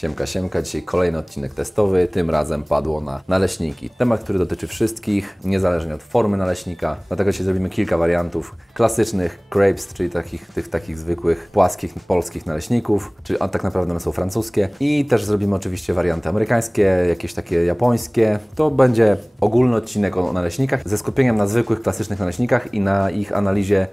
Siemka, siemka. Dzisiaj kolejny odcinek testowy. Tym razem padło na naleśniki. Temat, który dotyczy wszystkich, niezależnie od formy naleśnika. Dlatego dzisiaj zrobimy kilka wariantów klasycznych crepes, czyli takich, tych takich zwykłych, płaskich, polskich naleśników, czyli a tak naprawdę one są francuskie. I też zrobimy oczywiście warianty amerykańskie, jakieś takie japońskie. To będzie ogólny odcinek o naleśnikach ze skupieniem na zwykłych, klasycznych naleśnikach i na ich analizie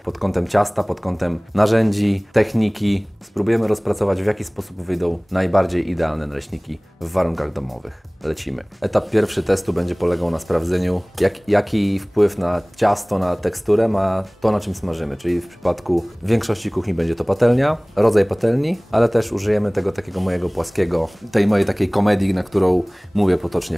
pod kątem ciasta, pod kątem narzędzi, techniki. Spróbujemy rozpracować, w jaki sposób wyjdą najbardziej idealne naleśniki w warunkach domowych. Lecimy. Etap pierwszy testu będzie polegał na sprawdzeniu, jak, jaki wpływ na ciasto, na teksturę ma to, na czym smażymy. Czyli w przypadku większości kuchni będzie to patelnia, rodzaj patelni, ale też użyjemy tego takiego mojego płaskiego, tej mojej takiej komedii, na którą mówię potocznie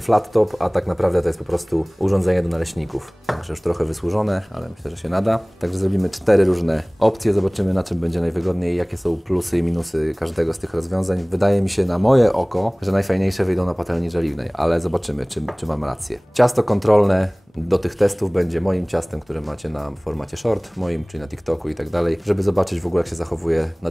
flat top, a tak naprawdę to jest po prostu urządzenie do naleśników. Także już trochę wysłużone, ale myślę, że się nada. Także zrobimy cztery różne opcje, zobaczymy na czym będzie najwygodniej, jakie są plusy i minusy każdego z tych rozwiązań. Wydaje mi się na moje oko, że najfajniejsze wyjdą na patelni żeliwnej, ale zobaczymy, czy, czy mam rację. Ciasto kontrolne do tych testów będzie moim ciastem, które macie na formacie short, moim, czyli na TikToku i tak dalej, żeby zobaczyć w ogóle, jak się zachowuje na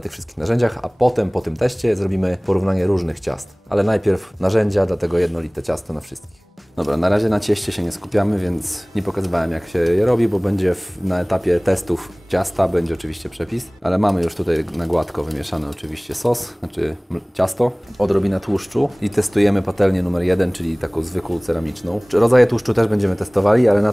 tych wszystkich narzędziach, a potem po tym teście zrobimy porównanie różnych ciast. Ale najpierw narzędzia, dlatego jednolite ciasto na wszystkich. Dobra, na razie na cieście się nie skupiamy, więc nie pokazywałem jak się je robi, bo będzie w, na etapie testów ciasta, będzie oczywiście przepis, ale mamy już tutaj na gładko wymieszany oczywiście sos, znaczy ciasto, odrobinę tłuszczu i testujemy patelnię numer jeden, czyli taką zwykłą ceramiczną. Rodzaje tłuszczu też będziemy testowali, ale na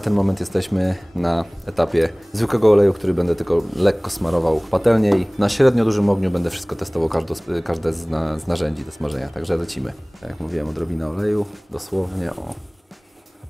ten moment jesteśmy na etapie zwykłego oleju, który będę tylko lekko smarował patelnię i na średnio dużym ogniu będę wszystko testował, każde, każde z, na, z narzędzi do smażenia, także lecimy. Tak jak mówiłem, odrobinę oleju, dosłownie o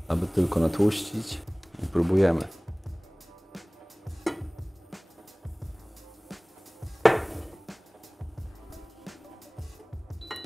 aby tylko natłuścić i próbujemy.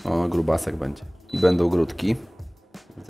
O, grubasek będzie. I będą grudki.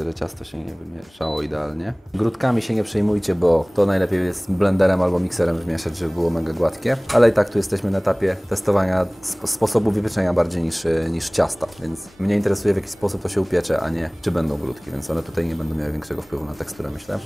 Że ciasto się nie wymieszało idealnie. Grudkami się nie przejmujcie, bo to najlepiej jest blenderem albo mikserem wymieszać, żeby było mega gładkie. Ale i tak tu jesteśmy na etapie testowania sp sposobu wypieczenia bardziej niż, niż ciasta, więc mnie interesuje w jaki sposób to się upiecze, a nie czy będą grudki, więc one tutaj nie będą miały większego wpływu na teksturę, myślę.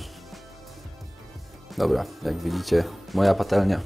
Dobra, jak widzicie, moja patelnia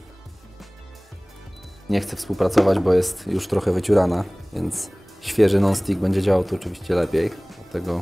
nie chce współpracować, bo jest już trochę wyciurana, więc świeży non-stick będzie działał tu oczywiście lepiej. Dlatego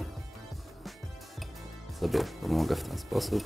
sobie pomogę w ten sposób.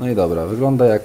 No i dobra, wygląda jak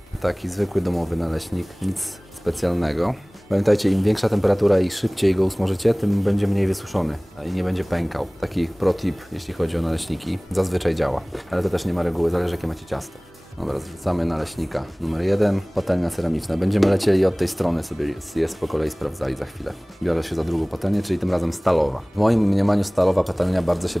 taki zwykły domowy naleśnik, nic specjalnego. Pamiętajcie, im większa temperatura i szybciej go usmażycie, tym będzie mniej wysuszony i nie będzie pękał. Taki protip, jeśli chodzi o naleśniki, zazwyczaj działa, ale to też nie ma reguły, zależy jakie macie ciasto. Dobra, zrzucamy naleśnika numer jeden, patelnia ceramiczna. Będziemy lecieli od tej strony sobie jest po kolei sprawdzali za chwilę. Biorę się za drugą patelnię, czyli tym razem stalowa. W moim mniemaniu stalowa patelnia bardzo się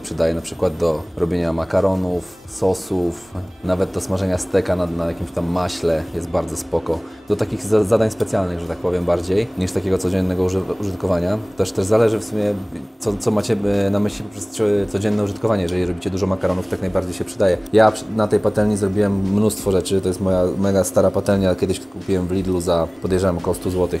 przydaje na przykład do robienia makaronów, sosów, nawet do smażenia steka na, na jakimś tam maśle jest bardzo spoko. Do takich zadań specjalnych, że tak powiem, bardziej niż takiego codziennego użytkowania. Też też zależy w sumie, co, co macie e, na myśli przez codzienne użytkowanie. Jeżeli robicie dużo makaronów, tak najbardziej się przydaje. Ja na tej patelni zrobiłem mnóstwo mnóstwo rzeczy. To jest moja mega stara patelnia. Kiedyś kupiłem w Lidlu za podejrzewam około 100 zł.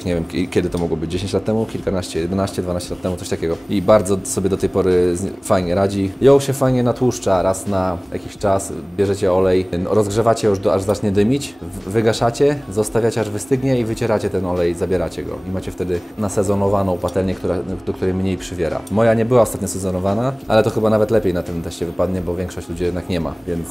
Nie wiem kiedy to mogło być. 10 lat temu, kilkanaście, 11, 12 lat temu, coś takiego. I bardzo sobie do tej pory fajnie radzi. Ją się fajnie natłuszcza raz na jakiś czas. Bierzecie olej, rozgrzewacie już do, aż zacznie dymić, wygaszacie, zostawiacie aż wystygnie i wycieracie ten olej, zabieracie go. I macie wtedy nasezonowaną patelnię, która, do której mniej przywiera. Moja nie była ostatnio sezonowana, ale to chyba nawet lepiej na tym teście wypadnie, bo większość ludzi jednak nie ma, więc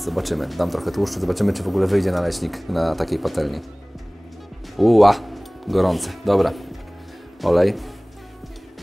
zobaczymy. Dam trochę tłuszczu, zobaczymy czy w ogóle wyjdzie naleśnik na takiej patelni. Uła, gorące. Dobra, olej.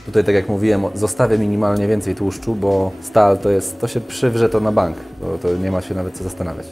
Tutaj, tak jak mówiłem, zostawię minimalnie więcej tłuszczu, bo stal to jest, to się przywrze to na bank, bo to nie ma się nawet co zastanawiać.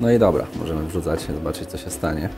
No i dobra, możemy wrzucać, zobaczyć co się stanie.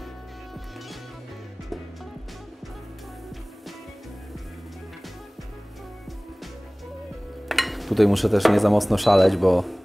Tutaj muszę też nie za mocno szaleć, bo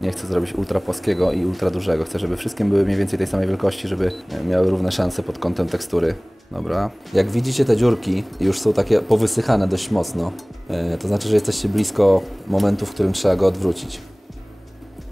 nie chcę zrobić ultra płaskiego i ultra dużego. Chcę, żeby wszystkie były mniej więcej tej samej wielkości, żeby miały równe szanse pod kątem tekstury. Dobra. Jak widzicie te dziurki już są takie powysychane dość mocno. E, to znaczy, że jesteście blisko momentu, w którym trzeba go odwrócić.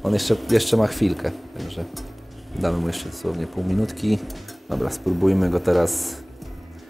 On jeszcze, jeszcze ma chwilkę, także damy mu jeszcze dosłownie pół minutki. Dobra, spróbujmy go teraz.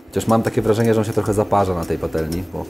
Chociaż mam takie wrażenie, że on się trochę zaparza na tej patelni, bo...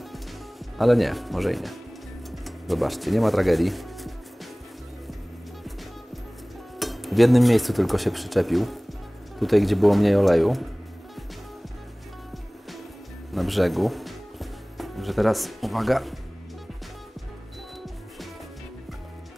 ale nie, może i nie. Zobaczcie, nie ma tragedii. W jednym miejscu tylko się przyczepił. Tutaj, gdzie było mniej oleju. Na brzegu. Także teraz, uwaga.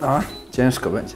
A, ciężko będzie.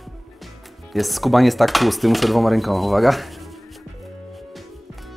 Jest skubaniec tak tłusty, muszę dwoma rękoma, uwaga.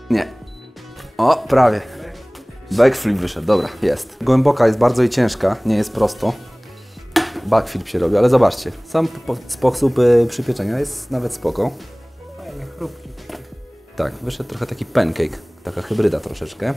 Nie. O, prawie. Backflip wyszedł, dobra, jest. Głęboka jest bardzo i ciężka, nie jest prosto. Backflip się robi, ale zobaczcie, sam po- sposób przypieczenia jest nawet spoko. Fajne chrupki. Tak, wyszedł trochę taki pancake, taka hybryda troszeczkę.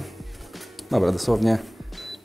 Dobra, dosłownie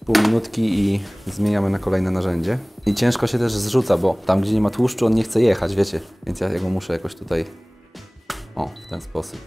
pół minutki i zmieniamy na kolejne narzędzie. I ciężko się też zrzuca, bo tam gdzie nie ma tłuszczu on nie chce jechać, wiecie. Więc ja go muszę jakoś tutaj, o, w ten sposób.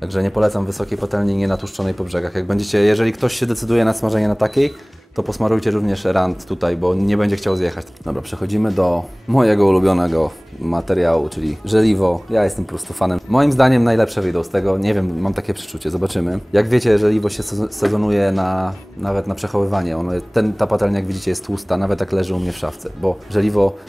Także nie polecam wysokiej patelni nienatłuszczonej po brzegach. Jak będziecie, jeżeli ktoś się decyduje na smażenie na takiej, to posmarujcie również rand tutaj, bo nie będzie chciał zjechać. Dobra, przechodzimy do mojego ulubionego materiału, czyli żeliwo. Ja jestem po prostu fanem. Moim zdaniem najlepsze wyjdą z tego. Nie wiem, mam takie przeczucie, zobaczymy. Jak wiecie, żeliwo się sezo- sezonuje na, nawet na przechowywanie. Ono, ten, ta patelnia, jak widzicie, jest tłusta, nawet jak leży u mnie w szafce, bo żeliwo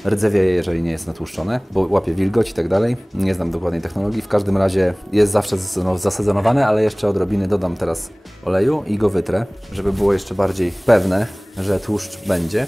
rdzewieje, jeżeli nie jest natłuszczone, bo łapie wilgoć i tak dalej. Nie znam dokładnej technologii. W każdym razie jest zawsze zasezono- zasezonowane, ale jeszcze odrobiny dodam teraz oleju i go wytrę, żeby było jeszcze bardziej pewne, że tłuszcz będzie.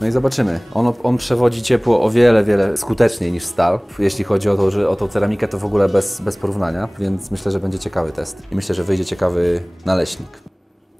No i zobaczymy. On, on przewodzi ciepło o wiele, wiele skuteczniej niż stal. Jeśli chodzi o, to, że, o tą ceramikę, to w ogóle bez, bez porównania, więc myślę, że będzie ciekawy test. I myślę, że wyjdzie ciekawy naleśnik.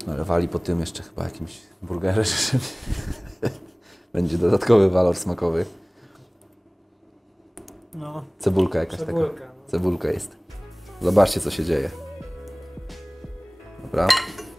Ale wali po tym jeszcze chyba jakimś czymś. Będzie dodatkowy walor smakowy. No, Cebulka jakaś taka. cebulka. No. Cebulka jest. Zobaczcie, co się dzieje. Dobra.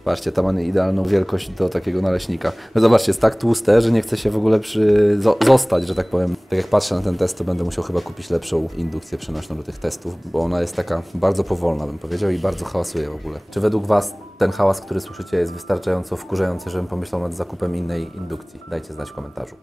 Patrzcie, tam mamy idealną wielkość do takiego naleśnika. No zobaczcie, jest tak tłuste, że nie chce się w ogóle przy... zo- zostać, że tak powiem. Tak jak patrzę na ten test, to będę musiał chyba kupić lepszą indukcję przenośną do tych testów, bo ona jest taka bardzo powolna, bym powiedział, i bardzo hałasuje w ogóle. Czy według Was ten hałas, który słyszycie, jest wystarczająco wkurzający, żebym pomyślał nad zakupem innej indukcji? Dajcie znać w komentarzu.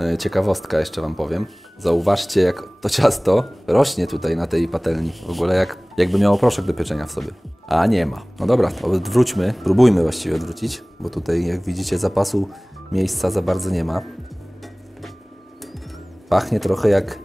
E, Ciekawostka jeszcze Wam powiem. Zauważcie, jak to ciasto rośnie tutaj na tej patelni. W ogóle jak, jakby miało proszek do pieczenia w sobie. A nie ma. No dobra, odwróćmy. Próbujmy właściwie odwrócić, bo tutaj, jak widzicie, zapasu miejsca za bardzo nie ma. Pachnie trochę jak,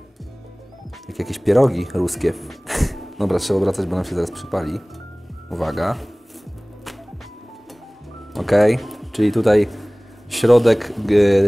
jak jakieś pierogi ruskie. Dobra, trzeba obracać, bo nam się zaraz przypali. Uwaga. Ok, czyli tutaj środek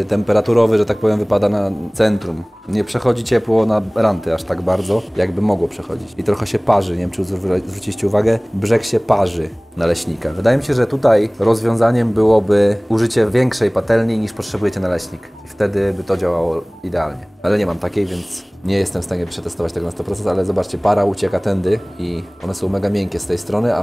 e, temperaturowy, że tak powiem, wypada na centrum. Nie przechodzi ciepło na ranty aż tak bardzo, jakby mogło przechodzić. I trochę się parzy, nie wiem czy zwró- zwróciliście uwagę, brzeg się parzy naleśnika. Wydaje mi się, że tutaj rozwiązaniem byłoby użycie większej patelni niż potrzebujecie naleśnik. I wtedy by to działało idealnie. Ale nie mam takiej, więc nie jestem w stanie przetestować tego na 100%, ale zobaczcie, para ucieka tędy i one są mega miękkie z tej strony, a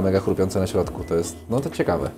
mega chrupiące na środku. To jest, no to ciekawe.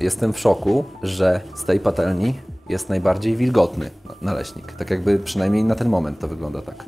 Jestem w szoku, że z tej patelni jest najbardziej wilgotny na- naleśnik. Tak jakby przynajmniej na ten moment to wygląda tak.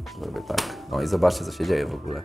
Tak. No i zobaczcie, co się dzieje w ogóle.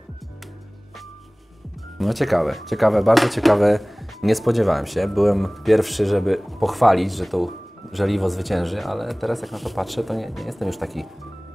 No ciekawe, ciekawe, bardzo ciekawe. Nie spodziewałem się. Byłem pierwszy, żeby pochwalić, że to żeliwo zwycięży, ale teraz jak na to patrzę, to nie, nie jestem już taki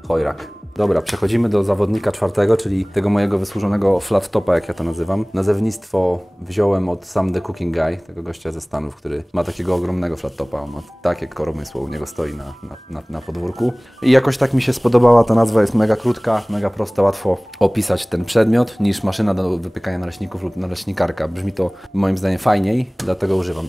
chojrak. Dobra, przechodzimy do zawodnika czwartego, czyli tego mojego wysłużonego flat topa, jak ja to nazywam. Nazewnictwo wziąłem od Sam the Cooking Guy, tego gościa ze Stanów, który ma takiego ogromnego flat topa. On ma takie koromysło u niego stoi na, na, na, podwórku. I jakoś tak mi się spodobała, ta nazwa jest mega krótka, mega prosta, łatwo opisać ten przedmiot niż maszyna do wypykania naleśników lub naleśnikarka. Brzmi to moim zdaniem fajniej, dlatego używam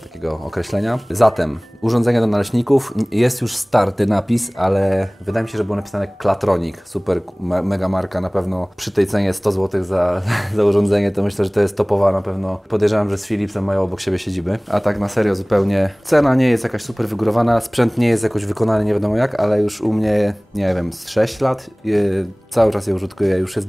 takiego określenia. Zatem urządzenie do naleśników, jest już starty napis, ale wydaje mi się, że było napisane Klatronik, super me- mega marka, na pewno przy tej cenie 100 zł za, za urządzenie, to myślę, że to jest topowa na pewno. Podejrzewam, że z Philipsem mają obok siebie siedziby, a tak na serio zupełnie. Cena nie jest jakaś super wygórowana, sprzęt nie jest jakoś wykonany nie wiadomo jak, ale już u mnie, nie wiem, z 6 lat yy, cały czas je użytkuję, już jest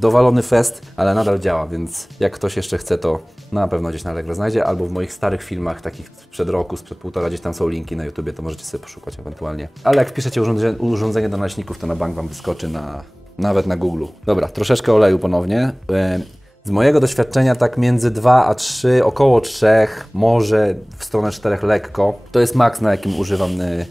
dowalony fest, ale nadal działa, więc jak ktoś jeszcze chce, to na pewno gdzieś na Allegro znajdzie, albo w moich starych filmach, takich sprzed roku, sprzed półtora, gdzieś tam są linki na YouTubie, to możecie sobie poszukać ewentualnie. Ale jak wpiszecie urządzenie, do naleśników, to na bank Wam wyskoczy na, nawet na Google. Dobra, troszeczkę oleju ponownie. Yy, Z mojego doświadczenia tak między 2 a 3, około 3, może w stronę 4 lekko. To jest maks, na jakim używam y, w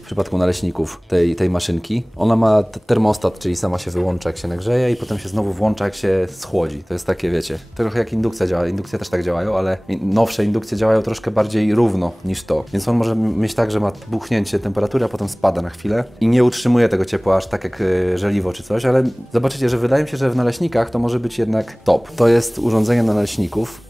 przypadku naleśników tej, tej maszynki. Ona ma termostat, czyli sama się wyłącza jak się nagrzeje i potem się znowu włącza jak się schłodzi. To jest takie, wiecie, trochę jak indukcja działa. Indukcje też tak działają, ale nowsze indukcje działają troszkę bardziej równo niż to. Więc on może mieć tak, że ma buchnięcie temperatury, a potem spada na chwilę i nie utrzymuje tego ciepła aż tak jak y, żeliwo czy coś, ale zobaczycie, że wydaje mi się, że w naleśnikach to może być jednak top. To jest urządzenie na naleśników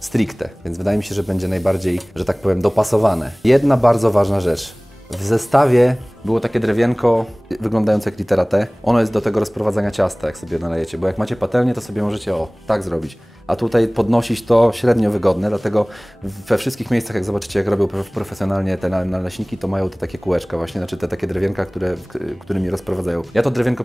stricte, więc wydaje mi się, że będzie najbardziej, że tak powiem, dopasowane. Jedna bardzo ważna rzecz. W zestawie było takie drewienko wyglądające jak litera T. Ono jest do tego rozprowadzania ciasta, jak sobie nalejecie, bo jak macie patelnię, to sobie możecie o, tak zrobić. A tutaj podnosić to średnio wygodne, dlatego we wszystkich miejscach, jak zobaczycie, jak robią prof- profesjonalnie te na- naleśniki, to mają te takie kółeczka właśnie, znaczy te takie drewienka, które, którymi rozprowadzają. Ja to drewienko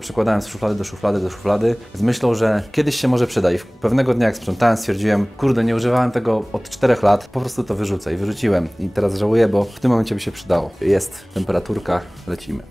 przekładałem z szuflady do szuflady do szuflady z myślą, że kiedyś się może przyda i pewnego dnia jak sprzątałem stwierdziłem, kurde, nie używałem tego od 4 lat, po prostu to wyrzucę i wyrzuciłem i teraz żałuję, bo w tym momencie by się przydało. Jest temperaturka, lecimy.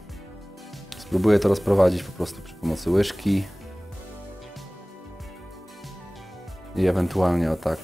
Spróbuję to rozprowadzić po prostu przy pomocy łyżki. I ewentualnie o tak.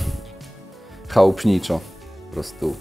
Chałupniczo. Po prostu.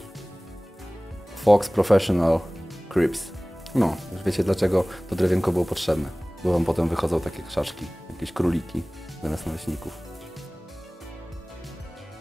Fox Professional Crips. No, już wiecie dlaczego to drewienko było potrzebne. Bo wam potem wychodzą takie krzaczki, jakieś króliki zamiast naleśników.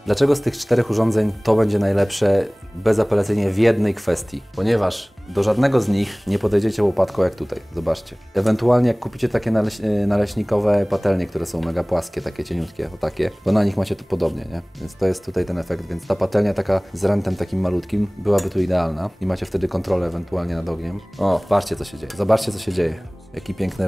Dlaczego z tych czterech urządzeń to będzie najlepsze bezapelacyjnie w jednej kwestii? Ponieważ do żadnego z nich nie podejdziecie łopatką jak tutaj. Zobaczcie. Ewentualnie jak kupicie takie naleś y, naleśnikowe patelnie, które są mega płaskie, takie cieniutkie, o takie, to na nich macie to podobnie, nie? Więc to jest tutaj ten efekt. Więc ta patelnia taka z rętem takim malutkim byłaby tu idealna i macie wtedy kontrolę ewentualnie nad ogniem. O, patrzcie co się dzieje. Zobaczcie co się dzieje. Jaki piękny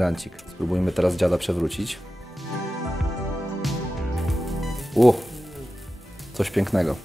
rancik. Spróbujmy teraz dziada przewrócić. U, coś pięknego.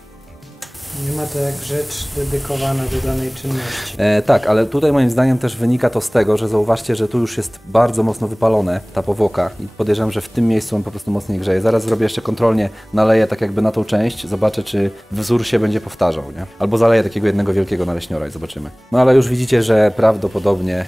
Nie ma to jak rzecz dedykowana do danej czynności. E, tak, ale tutaj moim zdaniem też wynika to z tego, że zauważcie, że tu już jest bardzo mocno wypalone ta powłoka i podejrzewam, że w tym miejscu on po prostu mocniej grzeje. Zaraz zrobię jeszcze kontrolnie, naleję tak jakby na tą część, zobaczę czy wzór się będzie powtarzał, nie? Albo zaleję takiego jednego wielkiego naleśniora i zobaczymy. No ale już widzicie, że prawdopodobnie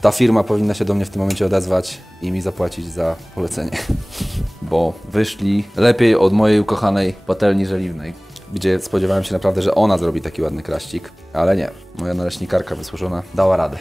ta firma powinna się do mnie w tym momencie odezwać i mi zapłacić za polecenie. Bo wyszli lepiej od mojej ukochanej patelni żeliwnej gdzie spodziewałem się naprawdę, że ona zrobi taki ładny kraścik, ale nie. Moja naleśnikarka wysłużona dała radę.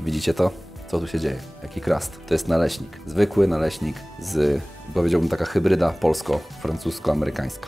Widzicie to? Co tu się dzieje? Jaki krast? To jest naleśnik. Zwykły naleśnik z, powiedziałbym, taka hybryda polsko-francusko-amerykańska.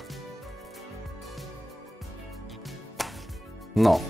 No.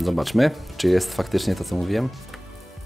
Zobaczmy, czy jest faktycznie to, co mówiłem.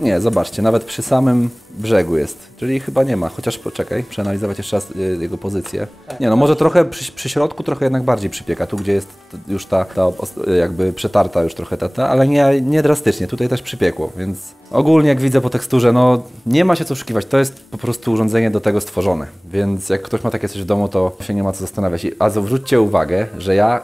Nie, zobaczcie, nawet przy samym brzegu jest, czyli chyba nie ma, chociaż poczekaj, przeanalizować jeszcze raz y, jego pozycję. Nie no, może trochę przy, przy środku trochę jednak bardziej przypieka, tu gdzie jest już ta, ta y, jakby przetarta już trochę ta, ta ale nie, nie drastycznie, tutaj też przypiekło, więc ogólnie jak widzę po teksturze, no nie ma się co oszukiwać, to jest po prostu urządzenie do tego stworzone, więc jak ktoś ma takie coś w domu, to się nie ma co zastanawiać. A zwróćcie uwagę, że ja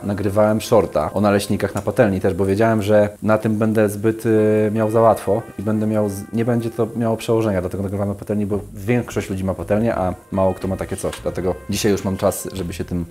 nagrywałem shorta o naleśnikach na patelni też, bo wiedziałem, że na tym będę zbyt y, miał za łatwo i będę miał, nie będzie to miało przełożenia, dlatego nagrywam na patelni, bo większość ludzi ma patelnię, a mało kto ma takie coś, dlatego dzisiaj już mam czas, żeby się tym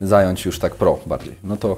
zająć już tak pro bardziej. No to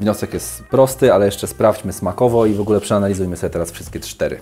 wniosek jest prosty, ale jeszcze sprawdźmy smakowo i w ogóle przeanalizujmy sobie teraz wszystkie cztery.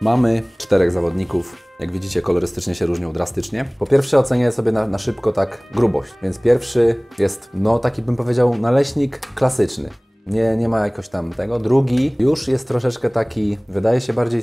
Mamy czterech zawodników. Jak widzicie, kolorystycznie się różnią drastycznie. Po pierwsze ocenię sobie na, na szybko tak grubość, więc pierwszy jest, no taki bym powiedział, naleśnik klasyczny. Nie, nie ma jakoś tam tego. Drugi już jest troszeczkę taki, wydaje się bardziej,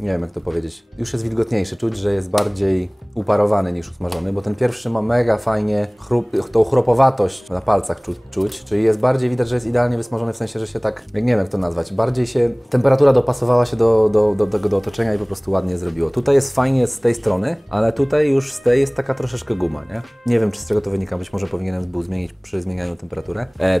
nie wiem jak to powiedzieć, już jest wilgotniejszy. Czuć, że jest bardziej uparowany niż usmażony, bo ten pierwszy ma mega fajnie chrup, tą chropowatość na palcach czuć, czuć, czyli jest bardziej widać, że jest idealnie wysmażony w sensie, że się tak, jak nie wiem jak to nazwać, bardziej się, temperatura dopasowała się do, do, do, do, do otoczenia i po prostu ładnie zrobiło. Tutaj jest fajnie z tej strony, ale tutaj już z tej jest taka troszeczkę guma, nie? Nie wiem, czy z czego to wynika, być może powinienem był zmienić przy zmienianiu temperatury. E,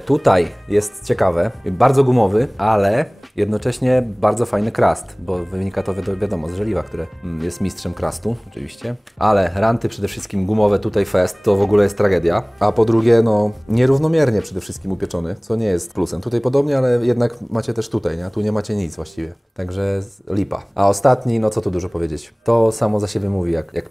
tutaj jest ciekawe, bardzo gumowy, ale jednocześnie bardzo fajny krast, bo wynika to wiado- wiadomo z żeliwa, które mm, jest mistrzem krastu, oczywiście. Ale ranty przede wszystkim gumowe tutaj fest, to w ogóle jest tragedia. A po drugie, no nierównomiernie przede wszystkim upieczony, co nie jest plusem. Tutaj podobnie, ale jednak macie też tutaj, nie? Tu nie macie nic właściwie. Także lipa. A ostatni, no co tu dużo powiedzieć. To samo za siebie mówi, jak, jak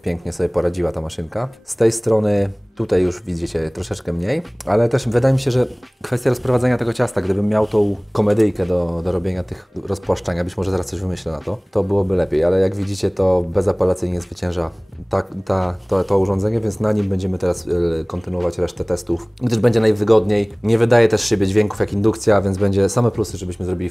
pięknie sobie poradziła ta maszynka. Z tej strony Tutaj już widzicie troszeczkę mniej, ale też wydaje mi się, że kwestia rozprowadzenia tego ciasta, gdybym miał tą komedyjkę do, do robienia tych rozpłaszczania, być może zaraz coś wymyślę na to, to byłoby lepiej, ale jak widzicie to bezapelacyjnie zwycięża ta, ta, to, to urządzenie, więc na nim będziemy teraz y, kontynuować resztę testów, gdyż będzie najwygodniej. Nie wydaje też siebie dźwięków jak indukcja, więc będzie same plusy, żebyśmy zrobili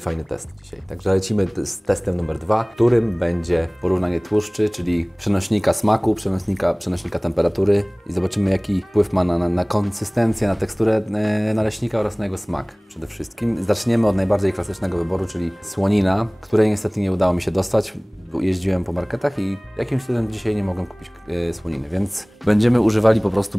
fajny test dzisiaj. Także lecimy z testem numer dwa, którym będzie porównanie tłuszczy, czyli przenośnika smaku, przenośnika, przenośnika temperatury i zobaczymy jaki jaki wpływ ma na, na, na konsystencję, na teksturę e, naleśnika oraz na jego smak przede wszystkim. Zaczniemy od najbardziej klasycznego wyboru, czyli słonina, której niestety nie udało mi się dostać. Jeździłem po marketach i jakimś cudem dzisiaj nie mogłem kupić e, słoniny, więc będziemy używali po prostu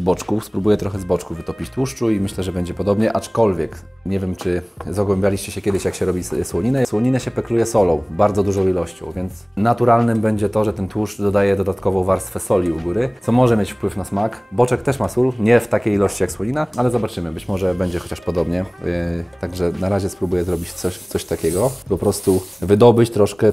boczków. Spróbuję trochę z boczku wytopić tłuszczu i myślę, że będzie podobnie, aczkolwiek nie wiem, czy zagłębialiście się kiedyś, jak się robi słoninę. Słoninę się pekluje solą, bardzo dużą ilością, więc naturalnym będzie to, że ten tłuszcz dodaje dodatkową warstwę soli u góry, co może mieć wpływ na smak. Boczek też ma sól, nie w takiej ilości jak słonina, ale zobaczymy, być może będzie chociaż podobnie. Yy, także na razie spróbuję zrobić coś, coś takiego, po prostu wydobyć troszkę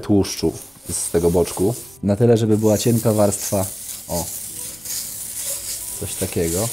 tłuszczu z tego boczku, na tyle, żeby była cienka warstwa, o, coś takiego.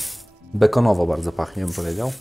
Bekonowo bardzo pachnie, bym powiedział.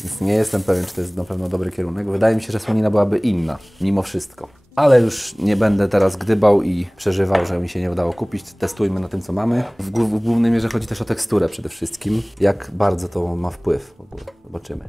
Więc nie jestem pewien, czy to jest na pewno dobry kierunek. Wydaje mi się, że słonina byłaby inna, mimo wszystko. Ale już nie będę teraz gdybał i przeżywał, że mi się nie udało kupić. Testujmy na tym, co mamy. W, w głównej mierze chodzi też o teksturę przede wszystkim. Jak bardzo to ma wpływ w ogóle. Zobaczymy.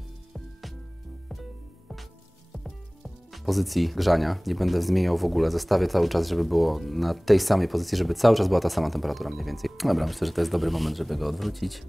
pozycji grzania. Nie będę zmieniał w ogóle. Zostawię cały czas, żeby było na tej samej pozycji, żeby cały czas była ta sama temperatura mniej więcej. Dobra, myślę, że to jest dobry moment, żeby go odwrócić.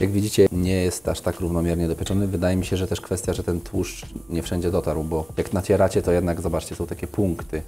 Jak widzicie, nie jest aż tak równomiernie dopieczony. Wydaje mi się, że też kwestia, że ten tłuszcz nie wszędzie dotarł, bo jak nacieracie, to jednak zobaczcie, są takie punkty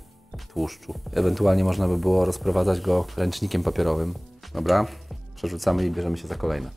tłuszczu. Ewentualnie można by było rozprowadzać go ręcznikiem papierowym. Dobra, przerzucamy i bierzemy się za kolejne.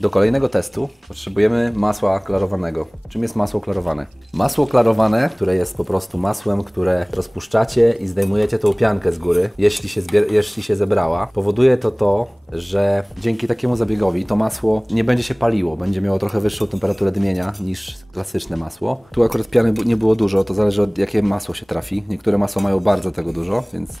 Do kolejnego testu potrzebujemy masła klarowanego. Czym jest masło klarowane? Masło klarowane, które jest po prostu masłem, które rozpuszczacie i zdejmujecie tą piankę z góry, jeśli się, jeśli się zebrała, powoduje to to, że dzięki takiemu zabiegowi to masło nie będzie się paliło, będzie miało trochę wyższą temperaturę dymienia niż klasyczne masło. Tu akurat piany nie było dużo, to zależy od jakie masło się trafi. Niektóre masła mają bardzo tego dużo, więc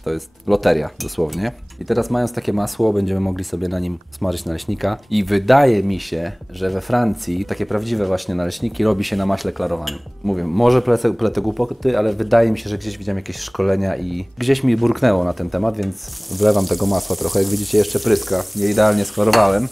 to jest loteria dosłownie. I teraz mając takie masło, będziemy mogli sobie na nim smażyć naleśnika i wydaje mi się, że we Francji takie prawdziwe właśnie naleśniki robi się na maśle klarowanym. Mówię, może plecę, pletę głupoty, ale wydaje mi się, że gdzieś widziałem jakieś szkolenia i gdzieś mi burknęło na ten temat, więc wlewam tego masła trochę. Jak widzicie, jeszcze pryska. Nie idealnie sklarowałem,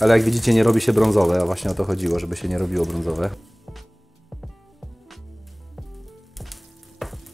ale jak widzicie, nie robi się brązowe, a właśnie o to chodziło, żeby się nie robiło brązowe.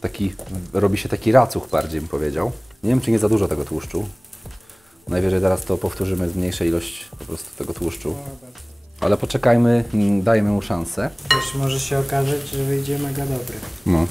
Taki, robi się taki racuch bardziej, bym powiedział. Nie wiem, czy nie za dużo tego tłuszczu. Najwyżej teraz to powtórzymy z mniejszej ilość po prostu tego tłuszczu. Ale poczekajmy, mm, dajmy mu szansę. Też może się okazać, że wyjdzie mega dobry. No.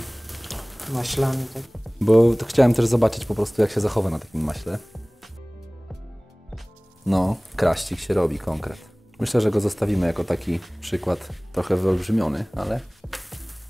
Maślany tak. Bo to chciałem też zobaczyć po prostu, jak się zachowa na takim maśle. No, kraścik się robi konkret. Myślę, że go zostawimy jako taki przykład trochę wyolbrzymiony, ale...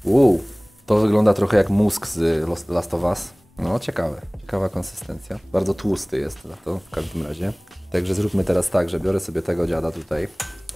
Uuu, to wygląda trochę jak mózg z Last of Us. No, ciekawe. Ciekawa konsystencja. Bardzo tłusty jest za to w każdym razie. Także zróbmy teraz tak, że biorę sobie tego dziada tutaj.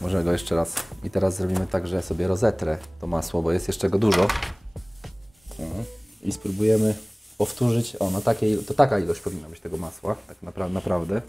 Może go jeszcze raz. I teraz zrobimy tak, że sobie rozetrę to masło, bo jest jeszcze go dużo. I spróbujemy powtórzyć. O, na takiej, to taka ilość powinna być tego masła, tak napra naprawdę.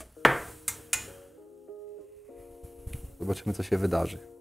Zobaczymy, co się wydarzy.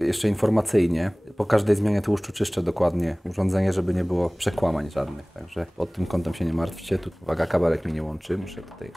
Jeszcze informacyjnie, po każdej zmianie tłuszczu czyszczę dokładnie urządzenie, żeby nie było przekłamań żadnych. Także pod tym kątem się nie martwcie. Tu, uwaga, kabelek mi nie łączy. Muszę tutaj.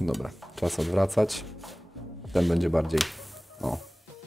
Dobra, czas odwracać. Ten będzie bardziej, o,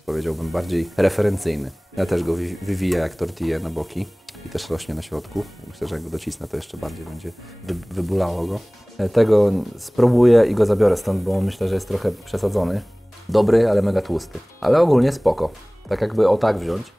powiedziałbym, bardziej referencyjny. Ja też go wy- wywiję jak tortillę na boki i też rośnie na środku. Myślę, że jak go docisnę, to jeszcze bardziej będzie wy, wybulało go. E, Tego spróbuję i go zabiorę stąd, bo myślę, że jest trochę przesadzony. Dobry, ale mega tłusty. Ale ogólnie spoko. Tak jakby o tak wziąć.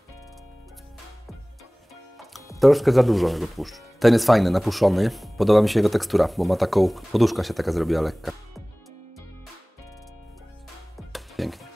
Troszkę za dużo tego tłuszczu. Ten jest fajny, napuszony. Podoba mi się jego tekstura, bo ma taką, poduszka się taka zrobiła lekka. Pięknie.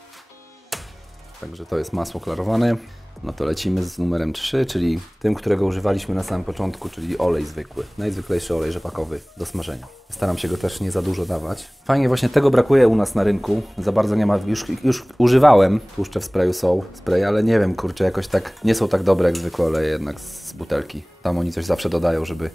Także to jest masło klarowane. No to lecimy z numerem 3, czyli tym, którego używaliśmy na samym początku, czyli olej zwykły. Najzwyklejszy olej rzepakowy do smażenia. Staram się go też nie za dużo dawać. Fajnie, właśnie tego brakuje u nas na rynku. Za bardzo nie ma, już, już używałem, tłuszcze w sprayu są, spray, ale nie wiem, kurczę, jakoś tak, nie są tak dobre jak zwykłe oleje jednak z butelki. Tam oni coś zawsze dodają, żeby,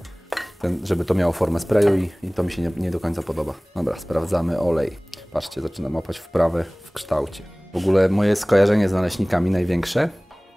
ten, żeby to miało formę sprayu i, i to mi się nie, nie do końca podoba. Dobra, sprawdzamy olej. Patrzcie, zaczynam łapać wprawę w kształcie. W ogóle moje skojarzenie z naleśnikami największe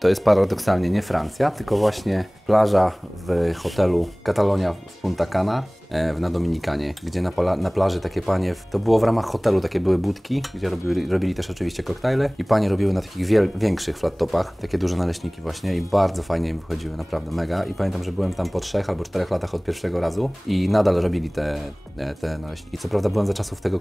to jest paradoksalnie nie Francja, tylko właśnie plaża w hotelu Catalonia w Punta Cana. E, w- na Dominikanie, gdzie na, pola, na plaży takie panie, to było w ramach hotelu, takie były budki, gdzie robili, robili też oczywiście koktajle i panie robiły na takich wiel, większych flat topach, takie duże naleśniki właśnie i bardzo fajnie im wychodziły, naprawdę mega. I pamiętam, że byłem tam po trzech albo czterech latach od pierwszego razu i nadal robili te, e, te naleśniki. Co prawda byłem za czasów tego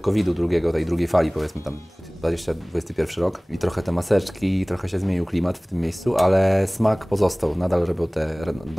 COVID-u drugiego, tej drugiej fali, powiedzmy tam 20-21 rok i trochę te maseczki, trochę się zmienił klimat w tym miejscu, ale smak pozostał, nadal robią te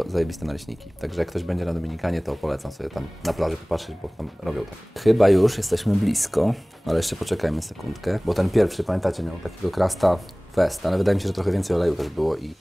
zajebiste naleśniki. Także jak ktoś będzie na Dominikanie, to polecam sobie tam na plaży popatrzeć, bo tam robią tak. Chyba już jesteśmy blisko, ale jeszcze poczekajmy sekundkę, bo ten pierwszy, pamiętacie, miał takiego krasta fest, ale wydaje mi się, że trochę więcej oleju też było i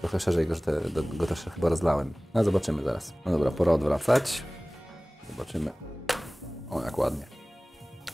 trochę szerzej go, że te, go też chyba rozlałem. No zobaczymy zaraz. No dobra, pora odwracać. Zobaczymy. O, jak ładnie.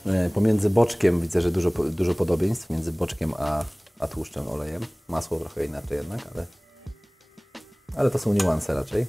E, Pomiędzy boczkiem widzę, że dużo, dużo podobieństw między boczkiem a, a tłuszczem, olejem. Masło trochę inaczej jednak, ale, ale to są niuanse raczej.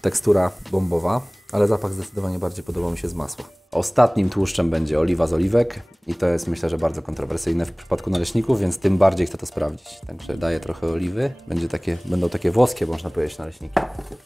Tekstura bombowa, ale zapach zdecydowanie bardziej podoba mi się z masła. Ostatnim tłuszczem będzie oliwa z oliwek i to jest myślę, że bardzo kontrowersyjne w przypadku naleśników, więc tym bardziej chcę to sprawdzić. Także daję trochę oliwy. Będzie takie, będą takie włoskie, można powiedzieć, naleśniki.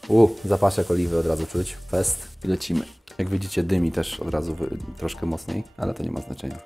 U, zapaszek oliwy od razu czuć. Fest i lecimy. Jak widzicie, dymi też od razu troszkę mocniej, ale to nie ma znaczenia.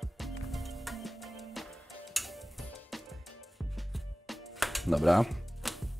Dobra.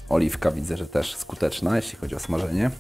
Oliwka widzę, że też skuteczna, jeśli chodzi o smażenie.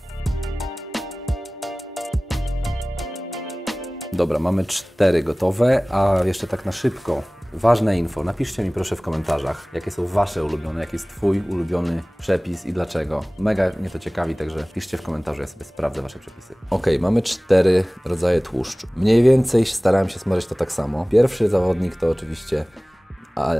Dobra, mamy cztery gotowe, a jeszcze tak na szybko. Ważne info, napiszcie mi proszę w komentarzach, jakie są Wasze ulubione, jaki jest Twój ulubiony przepis i dlaczego. Mega mnie to ciekawi, także piszcie w komentarzu, ja sobie sprawdzę Wasze przepisy. Ok, mamy cztery rodzaje tłuszczu. Mniej więcej starałem się smażyć to tak samo. Pierwszy zawodnik to oczywiście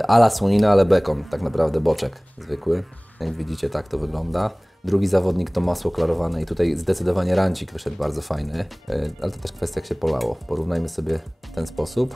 ala słonina, ale bekon, tak naprawdę boczek zwykły. Jak widzicie, tak to wygląda. Drugi zawodnik to masło klarowane i tutaj zdecydowanie rancik wyszedł bardzo fajny, e, ale to też kwestia jak się polało. Porównajmy sobie w ten sposób.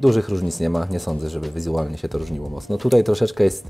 Dużych różnic nie ma, nie sądzę, żeby wizualnie się to różniło mocno. Tutaj troszeczkę jest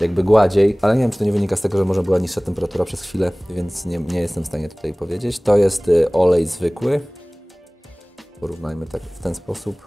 jakby gładziej, ale nie wiem, czy to nie wynika z tego, że może była niższa temperatura przez chwilę, więc nie, nie jestem w stanie tutaj powiedzieć. To jest e, olej zwykły. Porównajmy tak w ten sposób.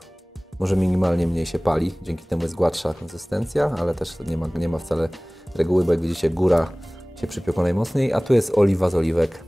Może minimalnie mniej się pali, dzięki temu jest gładsza konsystencja, ale też nie ma, nie ma wcale reguły, bo jak widzicie góra się przypiekła najmocniej, a tu jest oliwa z oliwek.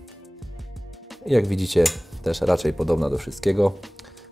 Jak widzicie też raczej podobna do wszystkiego.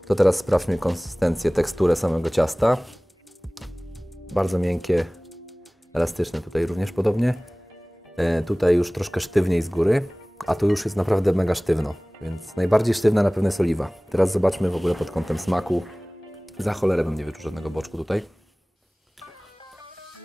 To teraz sprawdźmy konsystencję, teksturę samego ciasta. Bardzo miękkie, elastyczne tutaj również podobnie. E, tutaj już troszkę sztywniej z góry, a tu już jest naprawdę mega sztywno, więc najbardziej sztywna na pewno jest oliwa. Teraz zobaczmy w ogóle pod kątem smaku. Za cholerę bym nie wyczuł żadnego boczku tutaj.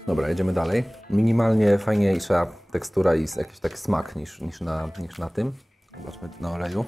Dobra, jedziemy dalej. Minimalnie fajniejsza tekstura i jakiś taki smak niż, niż, na, niż na tym. Zobaczmy na oleju.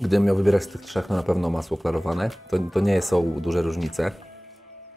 Gdybym miał wybierać z tych trzech, no na pewno masło klarowane. To, to nie są duże różnice.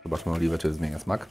Zobaczmy oliwę, czy zmienia smak.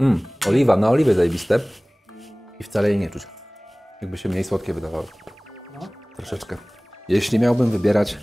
Mm, oliwa, na oliwie zajebiste. I wcale jej nie czuć. Jakby się mniej słodkie wydawało. No. Troszeczkę. Jeśli miałbym wybierać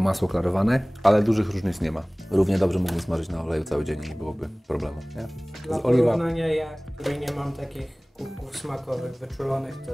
to masło klarowane, ale dużych różnic nie ma. Równie dobrze mógłbym smażyć na oleju cały dzień i nie byłoby problemu. Nie? Dla Z oliwa. porównania ja, który nie mam takich kubków smakowych wyczulonych, to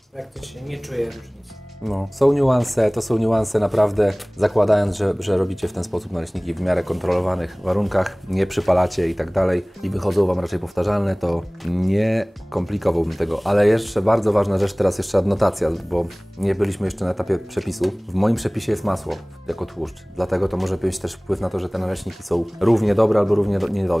praktycznie nie czuję różnicy. No. Są niuanse, to są niuanse naprawdę, zakładając, że, że robicie w ten sposób naleśniki w miarę kontrolowanych warunkach, nie przypalacie i tak dalej i wychodzą Wam raczej powtarzalne, to nie komplikowałbym tego. Ale jeszcze bardzo ważna rzecz, teraz jeszcze adnotacja, bo nie byliśmy jeszcze na etapie przepisu. W moim przepisie jest masło jako tłuszcz, dlatego to może mieć też wpływ na to, że te naleśniki są równie dobre albo równie do, niedo,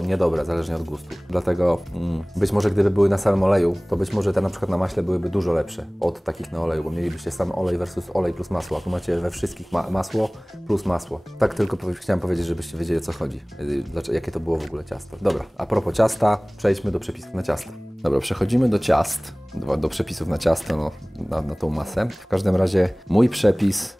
niedobre, zależnie od gustu. Dlatego mm, być może gdyby były na samym oleju, to być może te na przykład na maśle byłyby dużo lepsze od takich na oleju, bo mielibyście sam olej versus olej plus masło, a tu macie we wszystkich ma masło plus masło. Tak tylko powie- chciałem powiedzieć, żebyście wiedzieli o co chodzi, yy, dlaczego, jakie to było w ogóle ciasto. Dobra, a propos ciasta, przejdźmy do przepisów na ciasto. Dobra, przechodzimy do ciast, do, do przepisów na ciasto, no, na, na tą masę. W każdym razie mój przepis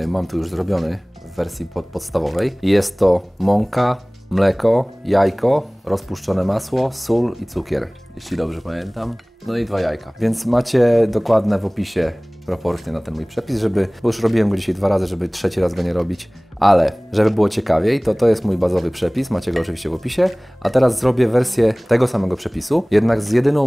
yy, mam tu już zrobiony w wersji pod, podstawowej. Jest to mąka, mleko, jajko, rozpuszczone masło, sól i cukier, jeśli dobrze pamiętam. No i dwa jajka. Więc macie dokładne w opisie proporcje na ten mój przepis, żeby, bo już robiłem go dzisiaj dwa razy, żeby trzeci raz go nie robić, ale żeby było ciekawiej, to to jest mój bazowy przepis, macie go oczywiście w opisie, a teraz zrobię wersję tego samego przepisu, jednak z jedyną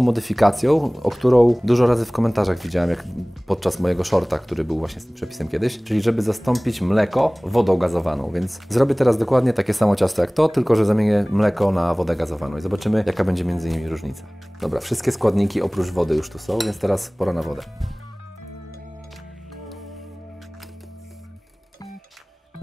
modyfikacją, o którą dużo razy w komentarzach widziałem, jak podczas mojego shorta, który był właśnie z tym przepisem kiedyś, czyli żeby zastąpić mleko wodą gazowaną, więc zrobię teraz dokładnie takie samo ciasto jak to, tylko że zamienię mleko na wodę gazowaną i zobaczymy, jaka będzie między nimi różnica. Dobra, wszystkie składniki oprócz wody już tu są, więc teraz pora na wodę.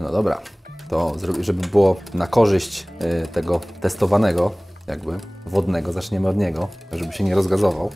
No dobra, to żeby było na korzyść y, tego testowanego, jakby wodnego, zaczniemy od niego, żeby się nie rozgazował.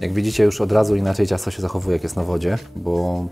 Jak widzicie, już od razu inaczej ciasto się zachowuje, jak jest na wodzie, bo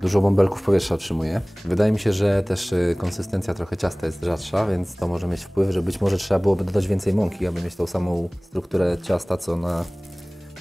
dużo bąbelków powietrza otrzymuje. Wydaje mi się, że też y, konsystencja trochę ciasta jest rzadsza, więc to może mieć wpływ, że być może trzeba byłoby dodać więcej mąki, aby mieć tą samą strukturę ciasta, co na,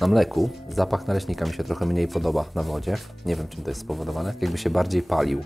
na mleku. Zapach naleśnika mi się trochę mniej podoba na wodzie. Nie wiem, czym to jest spowodowane. Jakby się bardziej palił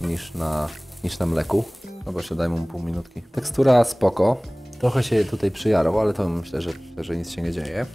niż na, niż na mleku. Zobaczcie, dajmy mu pół minutki. Tekstura spoko. Trochę się tutaj przyjarał, ale to myślę, że, że nic się nie dzieje.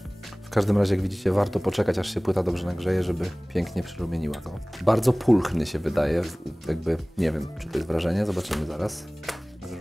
W każdym razie, jak widzicie, warto poczekać, aż się płyta dobrze nagrzeje, żeby pięknie przyrumieniła to. Bardzo pulchny się wydaje, jakby, nie wiem, czy to jest wrażenie, zobaczymy zaraz.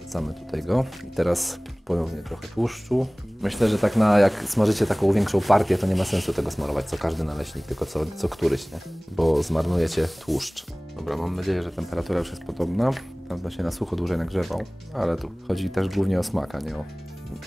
Wrzucamy tutaj go i teraz ponownie trochę tłuszczu. Myślę, że tak na, jak smażycie taką większą partię, to nie ma sensu tego smarować co każdy naleśnik, tylko co, co któryś, nie? Bo zmarnujecie tłuszcz. Dobra, mam nadzieję, że temperatura już jest podobna. Tam się na sucho dłużej nagrzewał, ale tu chodzi też głównie o smak, a nie o,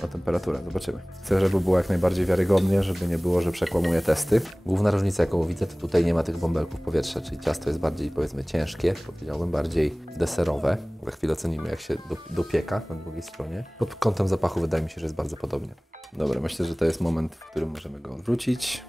o temperaturę. Zobaczymy. Chcę, żeby było jak najbardziej wiarygodnie, żeby nie było, że przekłamuję testy. Główna różnica, jaką widzę, to tutaj nie ma tych bąbelków powietrza, czyli ciasto jest bardziej, powiedzmy, ciężkie, powiedziałbym, bardziej deserowe. Za chwilę ocenimy, jak się do, dopieka na drugiej stronie. Pod kątem zapachu wydaje mi się, że jest bardzo podobnie. Dobra, myślę, że to jest moment, w którym możemy go odwrócić.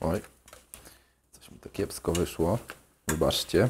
Oj, coś mi to kiepsko wyszło. Wybaczcie.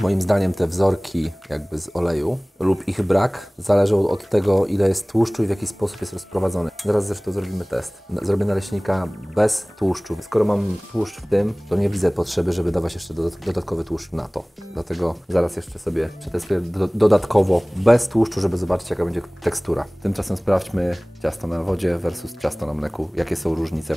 Moim zdaniem te wzorki jakby z oleju lub ich brak zależą od tego, ile jest tłuszczu i w jaki sposób jest rozprowadzony. Zaraz zresztą zrobimy test. Zrobię naleśnika bez tłuszczu. Skoro mam tłuszcz w tym, to nie widzę potrzeby, żeby dawać jeszcze dodat- dodatkowy tłuszcz na to. Dlatego zaraz jeszcze sobie przetestuję do, dodatkowo bez tłuszczu, żeby zobaczyć jaka będzie tekstura. Tymczasem sprawdźmy ciasto na wodzie versus ciasto na mleku. Jakie są różnice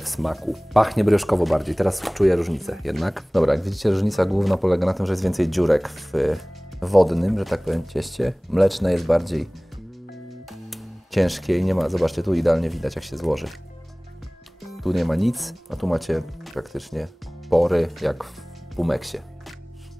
w smaku. Pachnie brioszkowo bardziej. Teraz czuję różnicę jednak. Dobra, jak widzicie różnica główna polega na tym, że jest więcej dziurek w wodnym, że tak powiem, cieście. Mleczne jest bardziej ciężkie i nie ma, zobaczcie, tu idealnie widać jak się złoży. Tu nie ma nic, a tu macie praktycznie pory jak w pumeksie.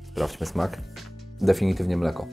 Sprawdźmy smak. Definitywnie mleko.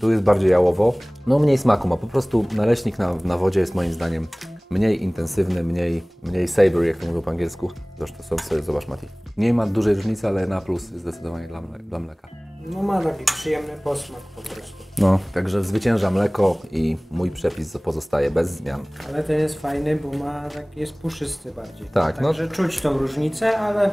Tu jest bardziej jałowo, no mniej smaku ma. Po prostu naleśnik na, na wodzie jest moim zdaniem mniej intensywny, mniej, mniej savory, jak to mówią po angielsku. Zresztą są sobie, zobacz Mati. Nie ma dużej różnicy, ale na plus zdecydowanie dla, mle, dla mleka. No ma taki przyjemny posmak po prostu. No, także zwycięża mleko i mój przepis pozostaje bez zmian. Ale ten jest fajny, bo ma taki jest puszysty bardziej. Tak, no. Także czuć tą różnicę, ale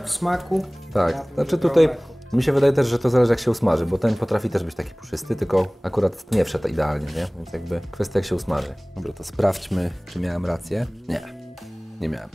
w smaku. Tak, znaczy tutaj mleko. Mi się wydaje też, że to zależy jak się usmaży, bo ten potrafi też być taki puszysty, tylko akurat nie wszedł idealnie, nie? Więc jakby kwestia jak się usmaży. Dobra, to sprawdźmy, czy miałem rację. Nie, nie miałem.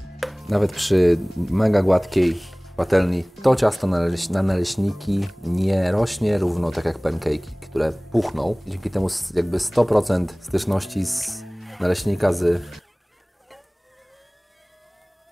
Nawet przy mega gładkiej patelni to ciasto na, naleś na naleśniki nie rośnie równo tak jak pancake'i, które puchną. Dzięki temu jakby 100% styczności z naleśnika z...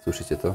Słyszycie to?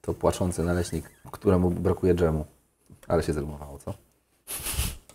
To płaczący naleśnik, któremu brakuje dżemu. Ale się zrymowało, co?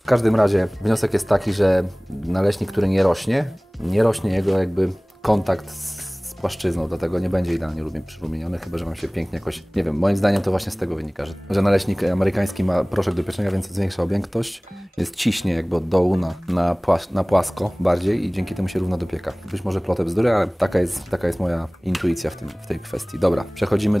W każdym razie wniosek jest taki, że naleśnik, który nie rośnie, nie rośnie jego jakby kontakt z, z płaszczyzną, dlatego nie będzie idealnie przyrumieniony, chyba że Wam się pięknie jakoś, nie wiem, moim zdaniem to właśnie z tego wynika, że, że naleśnik amerykański ma proszek do pieczenia, więc zwiększa objętość, jest ciśnie jakby od dołu na, na, płas na płasko bardziej i dzięki temu się równo dopieka. Być może plotę bzdury, ale taka jest, taka jest moja intuicja w, tym, w tej kwestii. Dobra, przechodzimy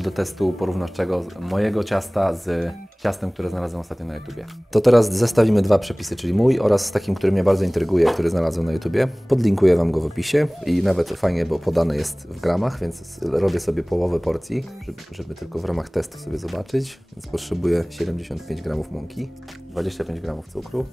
do testu porównawczego mojego ciasta z ciastem, które znalazłem ostatnio na YouTubie. To teraz zestawimy dwa przepisy, czyli mój oraz z takim, który mnie bardzo intryguje, który znalazłem na YouTubie. Podlinkuję Wam go w opisie i nawet fajnie, bo podane jest w gramach, więc robię sobie połowę porcji, żeby, żeby tylko w ramach testu sobie zobaczyć. Więc potrzebuję 75 gramów mąki, 25 gramów cukru.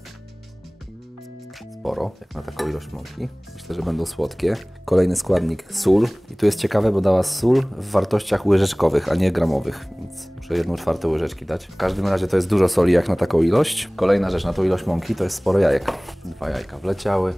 Sporo, jak na taką ilość mąki. Myślę, że będą słodkie. Kolejny składnik sól. I tu jest ciekawe, bo dała sól w wartościach łyżeczkowych, a nie gramowych, więc muszę jedną czwartą łyżeczki dać. W każdym razie to jest dużo soli jak na taką ilość. Kolejna rzecz na tą ilość mąki to jest sporo jajek. Dwa jajka wleciały.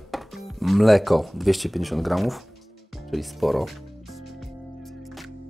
Mleko 250 gramów, czyli sporo.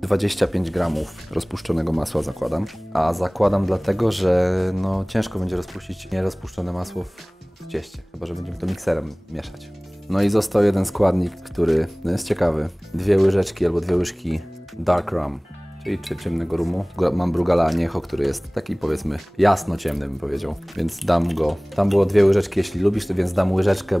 25 gramów rozpuszczonego masła zakładam. A zakładam dlatego, że no, ciężko będzie rozpuścić nierozpuszczone masło w, w cieście, chyba że będziemy to mikserem mieszać. No i został jeden składnik, który no, jest ciekawy. Dwie łyżeczki albo dwie łyżki dark rum, czyli czy ciemnego rumu. Mam Brugala Aniecho, który jest taki powiedzmy jasno ciemny bym powiedział, więc dam go. Tam było dwie łyżeczki, jeśli lubisz, to więc dam łyżeczkę,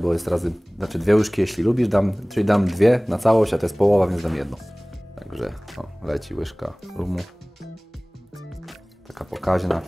bo jest razy, znaczy dwie łyżki, jeśli lubisz, dam, czyli dam dwie na całość, a to jest połowa, więc dam jedną. Także o, leci łyżka rumu. Taka pokaźna.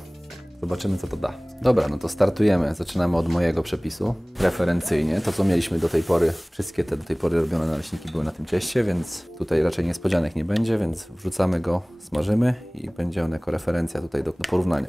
Zobaczymy, co to da. Dobra, no to startujemy. Zaczynamy od mojego przepisu. Referencyjnie. To, co mieliśmy do tej pory, wszystkie te do tej pory robione naleśniki były na tym cieście, więc tutaj raczej niespodzianek nie będzie, więc wrzucamy go, smażymy i będzie on jako referencja tutaj do, do porównania.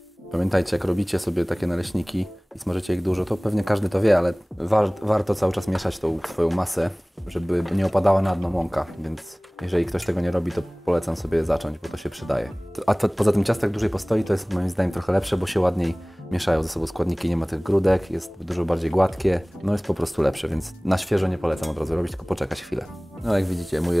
Pamiętajcie, jak robicie sobie takie naleśniki i smażycie ich dużo, to pewnie każdy to wie, ale war, warto cały czas mieszać tą swoją masę, żeby nie opadała na dno mąka, więc jeżeli ktoś tego nie robi, to polecam sobie zacząć, bo to się przydaje. A to, poza tym ciastek dłużej postoi, to jest moim zdaniem trochę lepsze, bo się ładniej mieszają ze sobą składniki, nie ma tych grudek, jest dużo bardziej gładkie, no jest po prostu lepsze, więc na świeżo nie polecam od razu robić, tylko poczekać chwilę. No jak widzicie, mój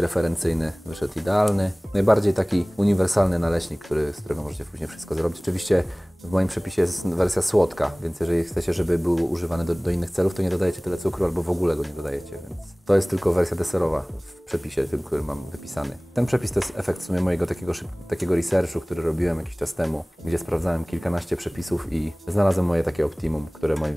referencyjny wyszedł idealny. Najbardziej taki uniwersalny naleśnik, który, z którego możecie później wszystko zrobić. Oczywiście w moim przepisie jest wersja słodka, więc jeżeli chcecie, żeby był używany do, do innych celów, to nie dodajecie tyle cukru albo w ogóle go nie dodajecie, więc to jest tylko wersja deserowa w przepisie, tym, który mam wypisany. Ten przepis to jest efekt w sumie mojego takiego, takiego researchu, który robiłem jakiś czas temu, gdzie sprawdzałem kilkanaście przepisów i znalazłem moje takie optimum, które moim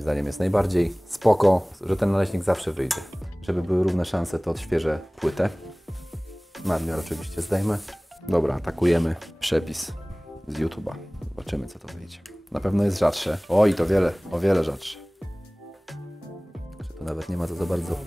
zdaniem jest najbardziej spoko, że ten naleśnik zawsze wyjdzie. Żeby były równe szanse, to odświeżę płytę. Nadmiar oczywiście zdejmę. Dobra, atakujemy przepis z YouTube'a. Zobaczymy, co to wyjdzie. Na pewno jest rzadsze. Oj, to wiele, o wiele rzadsze. Że to nawet nie ma to za bardzo,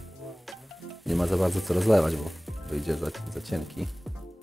nie ma za bardzo co rozlewać, bo wyjdzie za, za cienki.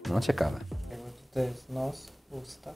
No, ciekawe. Jakby tutaj jest nos, usta,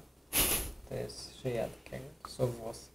to jest szyja takiego, to są włosy.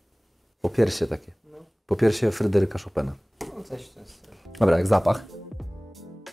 Popiersie takie. No, Popiersie Fryderyka Chopina. no coś w tym stylu. Dobra, jak zapach.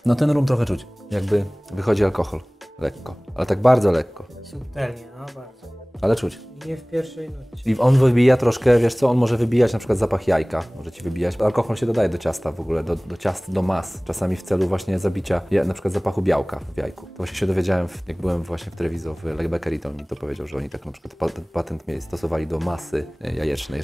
No ten rum trochę czuć. Jakby wychodzi alkohol. Lekko. Ale tak bardzo lekko. Subtelnie, no bardzo. Ale czuć. Nie w pierwszej nucie. I on wybija troszkę, wiesz co, on może wybijać na przykład zapach jajka, może Ci wybijać. Alkohol się dodaje do ciasta w ogóle, do, do ciast, do mas, czasami w celu właśnie zabicia na przykład zapachu białka w jajku. To właśnie się dowiedziałem, jak byłem właśnie w telewizji w Lech Bakery, to on mi to powiedział, że oni tak na przykład patent, mieli, stosowali do masy e, jajecznej,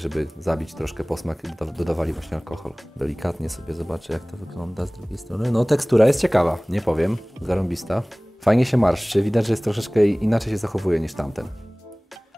żeby zabić troszkę posmak i doda- dodawali właśnie alkohol. Delikatnie sobie zobaczę, jak to wygląda z drugiej strony. No tekstura jest ciekawa, nie powiem, zarąbista. Fajnie się marszczy, widać, że jest troszeczkę inaczej się zachowuje niż tamten.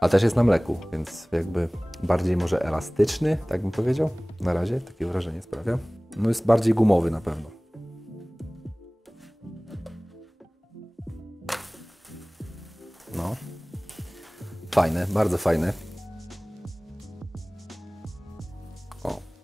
A też jest na mleku, więc jakby bardziej może elastyczny, tak bym powiedział. Na razie takie wrażenie sprawia. No jest bardziej gumowy na pewno. No. Fajne, bardzo fajne.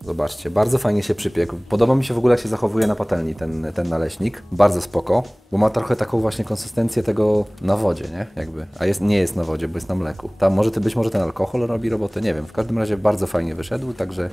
Zobaczcie, bardzo fajnie się przypiekł. Podoba mi się w ogóle, jak się zachowuje na patelni ten, ten naleśnik. Bardzo spoko, bo ma trochę taką właśnie konsystencję tego na wodzie, nie? Jakby. A jest, nie jest na wodzie, bo jest na mleku. Tam może być może ten alkohol robi robotę, nie wiem. W każdym razie bardzo fajnie wyszedł, także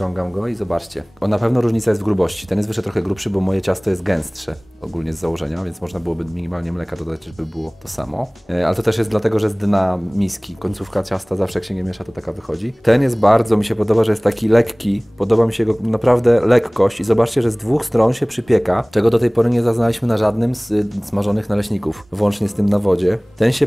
ściągam go i zobaczcie. O, na pewno różnica jest w grubości. Ten jest wyszedł trochę grubszy, bo moje ciasto jest gęstsze ogólnie z założenia, więc można byłoby minimalnie mleka dodać, żeby było to samo. E, Ale to też jest dlatego, że z dna miski końcówka ciasta zawsze jak się nie miesza, to taka wychodzi. Ten jest bardzo, mi się podoba, że jest taki lekki. Podoba mi się jego naprawdę lekkość i zobaczcie, że z dwóch stron się przypieka, czego do tej pory nie zaznaliśmy na żadnym z y, smażonych naleśników, włącznie z tym na wodzie. Ten się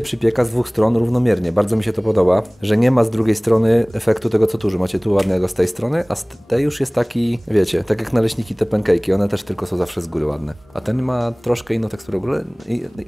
przypieka z dwóch stron równomiernie. Bardzo mi się to podoba, że nie ma z drugiej strony efektu tego, co tu, że macie tu ładnego z tej strony, a z tej już jest taki, wiecie, tak jak naleśniki te pancake'i, one też tylko są zawsze z góry ładne. A ten ma troszkę inną teksturę u góry,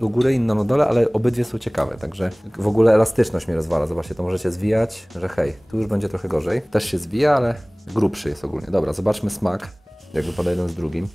u góry inną na dole, ale obydwie są ciekawe, także w ogóle elastyczność mnie rozwala. Zobaczcie, to możecie zwijać, że hej, tu już będzie trochę gorzej. Też się zwija, ale grubszy jest ogólnie. Dobra, zobaczmy smak, jak wypada jeden z drugim.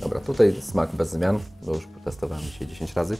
Dobra, tutaj smak bez zmian, bo już testowałem dzisiaj 10 razy.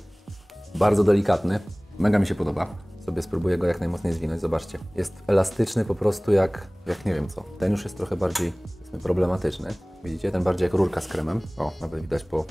Bardzo delikatny, mega mi się podoba. Sobie spróbuję go jak najmocniej zwinąć, zobaczcie. Jest elastyczny po prostu jak, jak nie wiem co. Ten już jest trochę bardziej problematyczny. Widzicie? Ten bardziej jak rurka z kremem. O, nawet widać po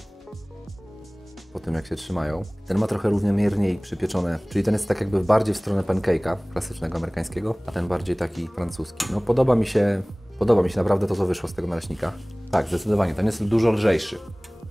po tym jak się trzymają. Ten ma trochę równomierniej przypieczone, czyli ten jest tak jakby bardziej w stronę pancake'a klasycznego amerykańskiego, a ten bardziej taki francuski. No podoba mi się, podoba mi się naprawdę to, co wyszło z tego naleśnika. Tak, zdecydowanie, ten jest dużo lżejszy.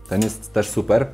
Ten jest też super.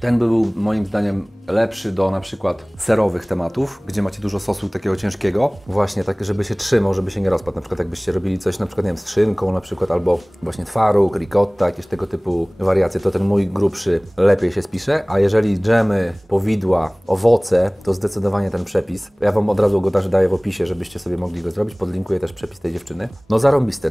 Ten by był moim zdaniem lepszy do na przykład serowych tematów, gdzie macie dużo sosu takiego ciężkiego, właśnie tak, żeby się trzymał, żeby się nie rozpadł. Na przykład jakbyście robili coś na przykład, nie wiem, z szynką na przykład, albo właśnie twaróg, ricotta, jakieś tego typu wariacje, to ten mój grubszy lepiej się spisze, a jeżeli dżemy, powidła, owoce, to zdecydowanie ten przepis. Ja Wam od razu go też daję w opisie, żebyście sobie mogli go zrobić. Podlinkuję też przepis tej dziewczyny. No zarąbisty,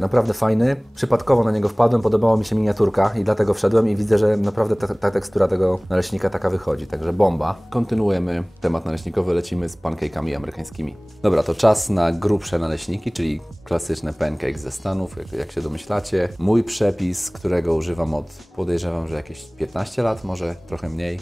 naprawdę fajny. Przypadkowo na niego wpadłem, podobała mi się miniaturka i dlatego wszedłem i widzę, że naprawdę ta, ta tekstura tego naleśnika taka wychodzi, także bomba. Kontynuujemy temat naleśnikowy, lecimy z pancake'ami amerykańskimi. Dobra, to czas na grubsze naleśniki, czyli klasyczne pancake ze Stanów, jak, jak się domyślacie. Mój przepis, którego używam od, podejrzewam, że jakieś 15 lat, może trochę mniej,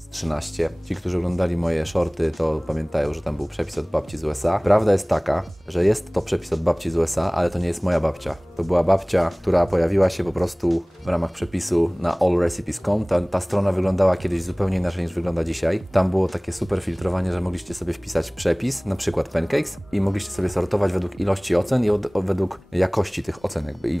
13. Ci, którzy oglądali moje shorty, to pamiętają, że tam był przepis od babci z USA. Prawda jest taka, że jest to przepis od babci z USA, ale to nie jest moja babcia. To była babcia, która pojawiła się po prostu w ramach przepisu na allrecipes.com. Ta, ta strona wyglądała kiedyś zupełnie inaczej niż wygląda dzisiaj. Tam było takie super filtrowanie, że mogliście sobie wpisać przepis, na przykład pancakes i mogliście sobie sortować według ilości ocen i od, według jakości tych ocen jakby. I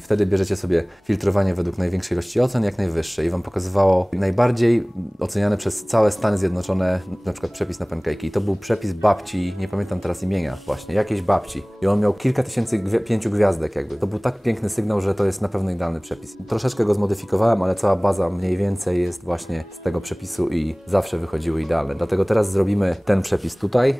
wtedy bierzecie sobie filtrowanie według największej ilości ocen, jak najwyższej. I Wam pokazywało najbardziej oceniane przez całe Stany Zjednoczone, na przykład przepis na pancake. I to był przepis babci, nie pamiętam teraz imienia właśnie, jakiejś babci. I on miał kilka tysięcy, gwi pięciu gwiazdek jakby. To był tak piękny sygnał, że to jest na pewno idealny przepis. Troszeczkę go zmodyfikowałem, ale cała baza mniej więcej jest właśnie z tego przepisu i zawsze wychodziły idealne. Dlatego teraz zrobimy ten przepis tutaj,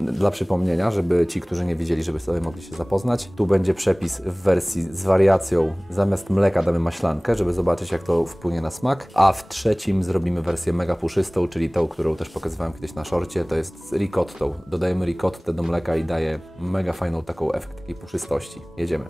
dla przypomnienia, żeby ci, którzy nie widzieli, żeby sobie mogli się zapoznać. Tu będzie przepis w wersji z wariacją, zamiast mleka damy maślankę, żeby zobaczyć jak to wpłynie na smak, a w trzecim zrobimy wersję mega puszystą, czyli tą, którą też pokazywałem kiedyś na szorcie, to jest z ricottą. Dodajemy ricottę do mleka i daje mega fajną taką efekt takiej puszystości. Jedziemy.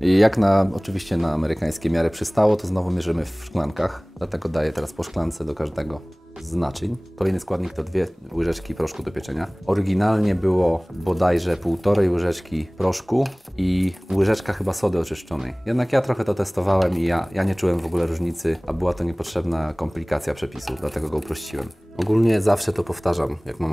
I jak na, oczywiście na amerykańskie miary przystało, to znowu mierzymy w szklankach, dlatego daję teraz po szklance do każdego z naczyń. Kolejny składnik to dwie łyżeczki proszku do pieczenia. Oryginalnie było bodajże półtorej łyżeczki proszku i łyżeczka chyba sody oczyszczonej. Jednak ja trochę to testowałem i ja, ja nie czułem w ogóle różnicy, a była to niepotrzebna komplikacja przepisu, dlatego go uprościłem. Ogólnie zawsze to powtarzam, jak mam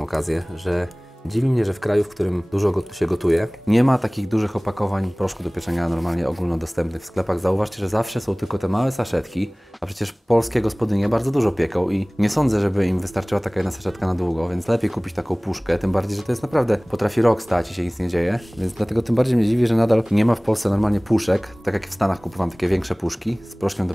okazję, że Dziwi mnie, że w kraju, w którym dużo się gotuje, nie ma takich dużych opakowań proszku do pieczenia normalnie ogólnodostępnych w sklepach. Zauważcie, że zawsze są tylko te małe saszetki, a przecież polskie gospodynie bardzo dużo pieką i nie sądzę, żeby im wystarczyła taka jedna saszetka na długo, więc lepiej kupić taką puszkę, tym bardziej, że to jest naprawdę, potrafi rok stać i się nic nie dzieje, więc dlatego tym bardziej mnie dziwi, że nadal nie ma w Polsce normalnie puszek, tak jak w Stanach kupowałem takie większe puszki z proszkiem do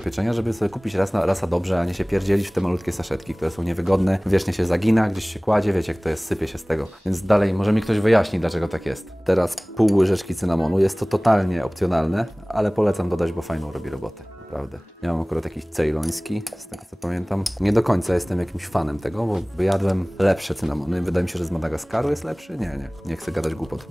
pieczenia, żeby sobie kupić raz na raz a dobrze, a nie się pierdzielić w te malutkie saszetki, które są niewygodne, wiecznie się zagina, gdzieś się kładzie, wiecie jak to jest, sypie się z tego. Więc dalej, może mi ktoś wyjaśni, dlaczego tak jest. Teraz pół łyżeczki cynamonu, jest to totalnie opcjonalne, ale polecam dodać, bo fajną robi robotę, naprawdę. Mam akurat jakiś cejloński, z tego co pamiętam. Nie do końca jestem jakimś fanem tego, bo wyjadłem lepsze cynamony. Wydaje mi się, że z Madagaskaru jest lepszy. Nie, nie, nie chcę gadać głupot.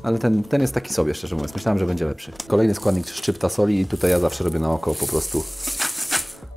Ale ten, ten jest taki sobie, szczerze mówiąc. Myślałem, że będzie lepszy. Kolejny składnik szczypta soli i tutaj ja zawsze robię na oko po prostu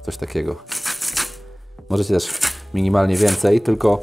coś takiego. Możecie też minimalnie więcej, tylko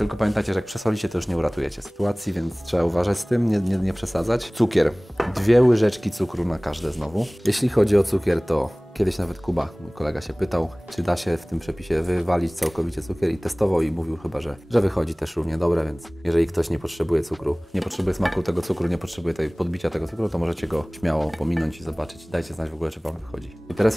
tylko pamiętajcie, że jak przesolicie, to już nie uratujecie sytuacji, więc trzeba uważać z tym, nie, nie, nie przesadzać. Cukier. Dwie łyżeczki cukru na każde znowu. Jeśli chodzi o cukier, to kiedyś nawet Kuba, mój kolega się pytał, czy da się w tym przepisie wywalić całkowicie cukier i testował i mówił chyba, że, że wychodzi też równie dobre, więc jeżeli ktoś nie potrzebuje cukru, nie potrzebuje smaku tego cukru, nie potrzebuje tej podbicia tego cukru, to możecie go śmiało pominąć i zobaczyć. Dajcie znać w ogóle, czy Wam wychodzi. I teraz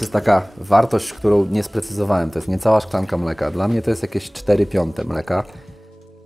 jest taka wartość, którą nie sprecyzowałem. To jest niecała szklanka mleka. Dla mnie to jest jakieś 4 piąte mleka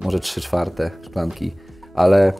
może 3 czwarte szklanki, ale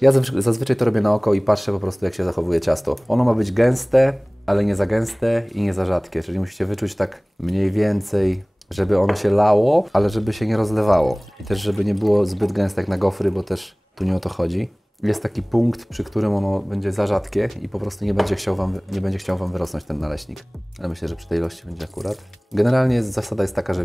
ja zazwy- zazwyczaj to robię na oko i patrzę po prostu jak się zachowuje ciasto. Ono ma być gęste, ale nie za gęste i nie za rzadkie, czyli musicie wyczuć tak mniej więcej, żeby ono się lało, ale żeby się nie rozlewało i też żeby nie było zbyt gęste jak na gofry, bo też tu nie o to chodzi. Jest taki punkt, przy którym ono będzie za rzadkie i po prostu nie będzie chciał Wam, nie będzie chciał wam wyrosnąć ten naleśnik. Ale myślę, że przy tej ilości będzie akurat. Generalnie zasada jest taka, że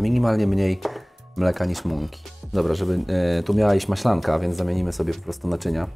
minimalnie mniej mleka niż mąki. Dobra, żeby e, tu miała iść maślanka, więc zamienimy sobie po prostu naczynia.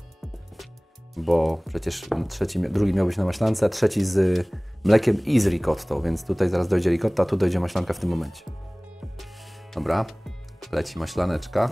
Bo przecież trzeci, drugi miał być na maślance, a trzeci z mlekiem i z ricottą, więc tutaj zaraz dojdzie ricotta, tu dojdzie maślanka w tym momencie. Dobra, leci maślaneczka.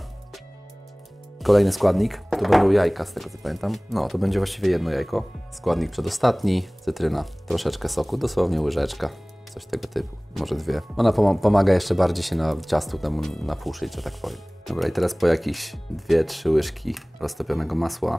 Kolejny składnik, to będą jajka, z tego co pamiętam. No, to będzie właściwie jedno jajko. Składnik przedostatni, cytryna, troszeczkę soku, dosłownie łyżeczka. Coś tego typu, może dwie. Ona pom- pomaga jeszcze bardziej się na ciastu temu napuszyć, że tak powiem. Dobra, i teraz po jakieś dwie, trzy łyżki roztopionego masła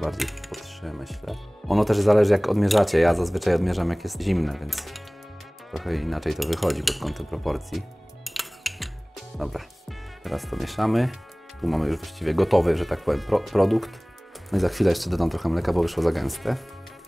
bardziej po trzy, myślę. Ono też zależy jak odmierzacie. Ja zazwyczaj odmierzam jak jest zimne, więc trochę inaczej to wychodzi pod kątem proporcji. Dobra, teraz to mieszamy. Tu mamy już właściwie gotowy, że tak powiem, pro produkt. No i za chwilę jeszcze dodam trochę mleka, bo wyszło za gęste.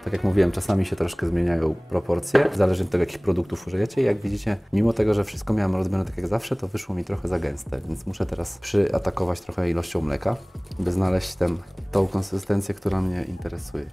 Tak jak mówiłem, czasami się troszkę zmieniają proporcje, zależy od tego, jakich produktów użyjecie. I jak widzicie, mimo tego, że wszystko miałem robione tak jak zawsze, to wyszło mi trochę za gęste, więc muszę teraz przyatakować trochę ilością mleka, by znaleźć ten, tą konsystencję, która mnie interesuje.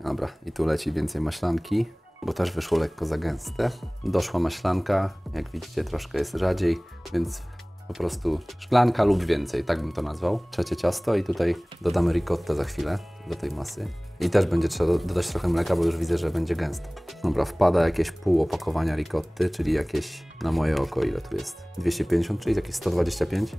Dobra, i tu leci więcej maślanki, bo też wyszło lekko za gęste. Doszła maślanka, jak widzicie troszkę jest rzadziej, więc po prostu szklanka lub więcej, tak bym to nazwał. Trzecie ciasto i tutaj dodamy ricottę za chwilę do tej masy. I też będzie trzeba do- dodać trochę mleka, bo już widzę, że będzie gęsto. Dobra, wpada jakieś pół opakowania ricotty, czyli jakieś na moje oko, ile tu jest? 250, czyli jakieś 125.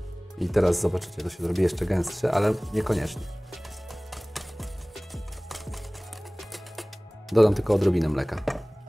I teraz zobaczycie, to się zrobi jeszcze gęstsze, ale niekoniecznie. Dodam tylko odrobinę mleka.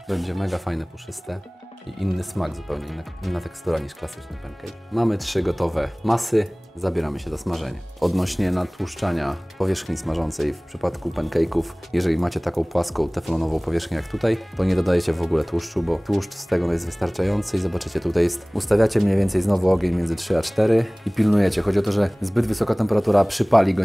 Będzie mega fajne, puszyste i inny smak zupełnie, inna, inna tekstura niż klasyczny pancake. Mamy trzy gotowe masy, zabieramy się do smażenia. Odnośnie natłuszczania powierzchni smażącej w przypadku pancake'ów, jeżeli macie taką płaską teflonową powierzchnię jak tutaj, to nie dodajecie w ogóle tłuszczu, bo tłuszcz z tego jest wystarczający i zobaczycie, tutaj jest, ustawiacie mniej więcej znowu ogień między 3 a 4 i pilnujecie. Chodzi o to, że zbyt wysoka temperatura przypali go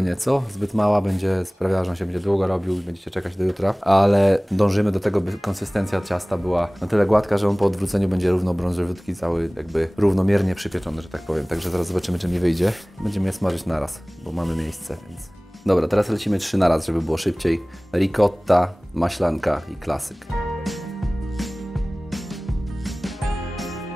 nieco, zbyt mała będzie sprawiała, że on się będzie długo robił i będziecie czekać do jutra, ale dążymy do tego, by konsystencja ciasta była na tyle gładka, że on po odwróceniu będzie równo brązowiutki, cały jakby równomiernie przypieczony, że tak powiem. Także zaraz zobaczymy, czy mi wyjdzie. Będziemy je smażyć naraz, bo mamy miejsce, więc... Dobra, teraz lecimy trzy naraz, żeby było szybciej. Ricotta, maślanka i klasyk.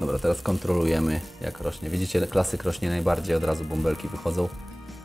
Dobra, teraz kontrolujemy jak rośnie. Widzicie, klasyk rośnie najbardziej, od razu bąbelki wychodzą.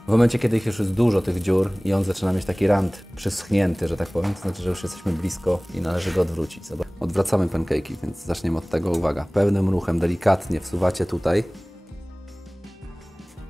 W momencie, kiedy już jest dużo tych dziur i on zaczyna mieć taki rand przyschnięty, że tak powiem, to znaczy, że już jesteśmy blisko i należy go odwrócić. Zobacz. Odwracamy pancake'i, więc zaczniemy od tego. Uwaga, pełnym ruchem, delikatnie wsuwacie tutaj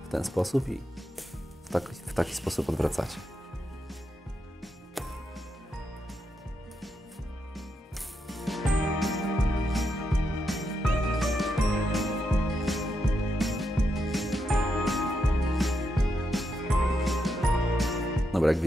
w ten sposób i w taki, w taki sposób odwracacie.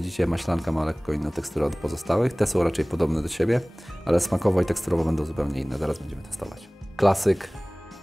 Widzicie, maślanka ma lekko inną teksturę od pozostałych. Te są raczej podobne do siebie, ale smakowo i teksturowo będą zupełnie inne. Zaraz będziemy testować. Klasyk,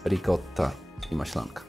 ricotta i maślanka.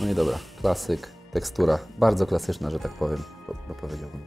No i dobra, klasyk, tekstura bardzo klasyczna, że tak powiem, bo, powiedziałbym.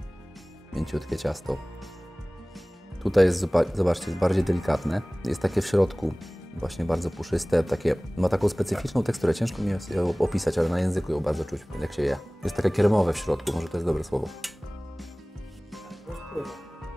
Mięciutkie ciasto. Tutaj jest, zobaczcie, jest bardziej delikatne. Jest takie w środku właśnie bardzo puszyste, takie, ma taką specyficzną teksturę. Ciężko mi ją opisać, ale na języku ją bardzo czuć, jak się je. Jest takie kremowe w środku, może to jest dobre słowo. Rozpływa.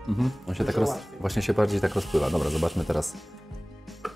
Mhm. On się tak roz... łatwiej. właśnie się bardziej tak rozpływa. Dobra, zobaczmy teraz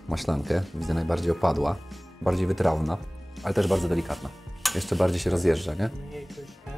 maślankę. Widzę najbardziej opadła, bardziej wytrawna, ale też bardzo delikatna. Jeszcze bardziej się rozjeżdża, nie? Mniej ten.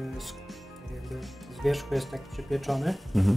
y, tak jakby z wierzchu jest tak przypieczony, Mhm.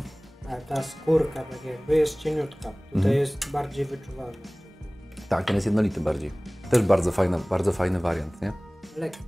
a ta skórka tak jakby jest cieniutka. Tutaj Mhm. jest bardziej wyczuwalna. Tak, ten jest jednolity bardziej. Też bardzo fajny, bardzo fajny wariant, nie? Lekki.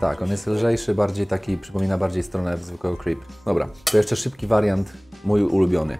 Tak, on jest lżejszy, bardziej taki, przypomina bardziej stronę zwykłego creep. Dobra, to jeszcze szybki wariant, mój ulubiony.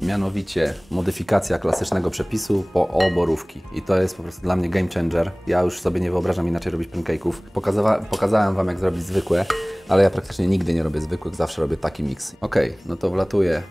Mianowicie modyfikacja klasycznego przepisu po oborówki. I to jest po prostu dla mnie game changer. Ja już sobie nie wyobrażam inaczej robić pancake'ów. Pokazawa- pokazałem Wam jak zrobić zwykłe, ale ja praktycznie nigdy nie robię zwykłych, zawsze robię taki miks. Okej, no to wlatuje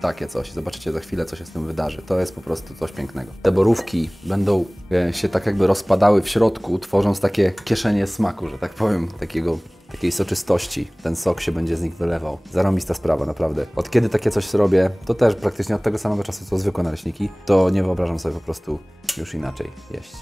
takie coś. Zobaczycie za chwilę, co się z tym wydarzy. To jest po prostu coś pięknego. Te borówki będą e, się tak jakby rozpadały w środku, tworząc takie kieszenie smaku, że tak powiem, takiego, takiej soczystości. Ten sok się będzie z nich wylewał. Zarąbista sprawa, naprawdę. Od kiedy takie coś robię, to też praktycznie od tego samego czasu, co zwykłe naleśniki, to nie wyobrażam sobie po prostu już inaczej jeść.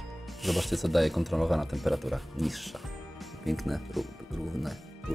Zobaczcie, co daje kontrolowana temperatura. Niższa. Piękne, ró- równe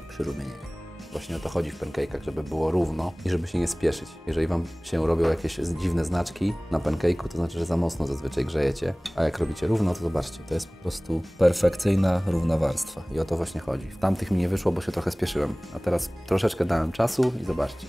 przyrumienienie. Właśnie o to chodzi w pancake'ach, żeby było równo i żeby się nie spieszyć. Jeżeli Wam się robią jakieś dziwne znaczki na pancake'u, to znaczy, że za mocno zazwyczaj grzejecie. A jak robicie równo, to zobaczcie, to jest po prostu perfekcyjna, równa warstwa. I o to właśnie chodzi. W tamtych mi nie wyszło, bo się trochę spieszyłem. A teraz troszeczkę dałem czasu i zobaczcie.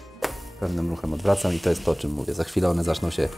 Pewnym ruchem odwracam i to jest to, o czym mówię. Za chwilę one zaczną się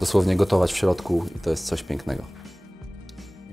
dosłownie gotować w środku i to jest coś pięknego.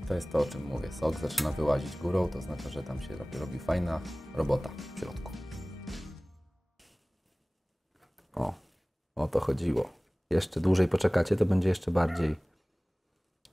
I to jest to, o czym mówię. Sok zaczyna wyłazić górą, to znaczy, że tam się robi fajna robota w środku. O, o to chodziło. Jeszcze dłużej poczekacie, to będzie jeszcze bardziej.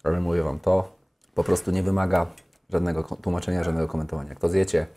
Ale mówię Wam, to po prostu nie wymaga żadnego tłumaczenia, żadnego komentowania. Jak to zjecie,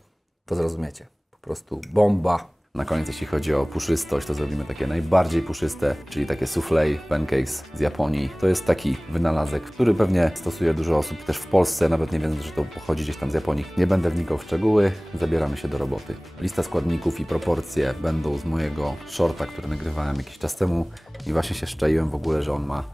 to zrozumiecie. Po prostu bomba. Na koniec, jeśli chodzi o puszystość, to zrobimy takie najbardziej puszyste, czyli takie soufflé pancakes z Japonii. To jest taki wynalazek, który pewnie stosuje dużo osób też w Polsce, nawet nie wiem, że to pochodzi gdzieś tam z Japonii. Nie będę wnikał w szczegóły, zabieramy się do roboty. Lista składników i proporcje będą z mojego shorta, który nagrywałem jakiś czas temu i właśnie się szczaiłem w ogóle, że on ma,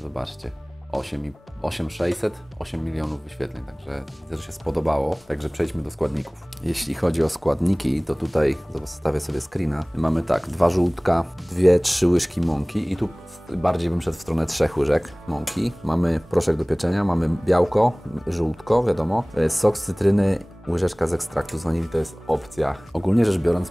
zobaczcie, 8, i- 8600, 8 milionów wyświetleń, także widzę, że się spodobało. Także przejdźmy do składników. Jeśli chodzi o składniki, to tutaj zostawię sobie screena. Mamy tak, dwa żółtka, dwie, trzy łyżki mąki i tu bardziej bym szedł w stronę trzech łyżek mąki. Mamy proszek do pieczenia, mamy białko, żółtko, wiadomo, e, sok z cytryny Łyżeczka z ekstraktu z wanilii to jest opcja. Ogólnie rzecz biorąc,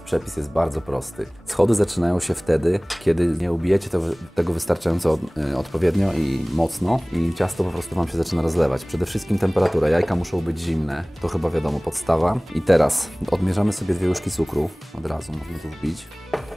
przepis jest bardzo prosty. Schody zaczynają się wtedy, kiedy nie ubijecie tego wystarczająco e, odpowiednio i mocno i ciasto po prostu Wam się zaczyna rozlewać. Przede wszystkim temperatura. Jajka muszą być zimne, to chyba wiadomo, podstawa. I teraz odmierzamy sobie dwie łyżki cukru, od razu można tu wbić.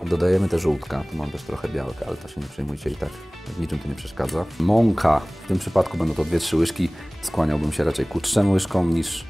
Dodajemy te żółtka, tu mam też trochę białka, ale to się nie przejmujcie i tak w niczym to nie przeszkadza. Mąka, w tym przypadku będą to dwie, trzy łyżki. Skłaniałbym się raczej ku trzem łyżkom niż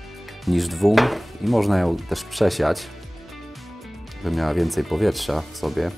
niż dwóm i można ją też przesiać, by miała więcej powietrza w sobie.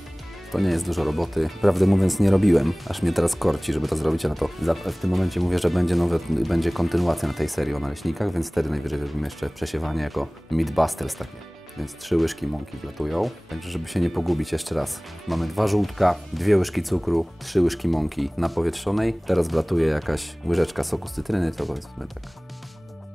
To nie jest dużo roboty. Prawdę mówiąc nie robiłem, aż mnie teraz korci, żeby to zrobić, ale to w tym momencie mówię, że będzie, nowe, będzie kontynuacja na tej serii o naleśnikach, więc wtedy najwyżej zrobimy jeszcze przesiewanie jako Meatbusters takie. Więc trzy łyżki mąki wlatują. Także żeby się nie pogubić jeszcze raz. Mamy dwa żółtka, dwie łyżki cukru, trzy łyżki mąki napowietrzonej. Teraz wlatuje jakaś łyżeczka soku z cytryny, to powiedzmy tak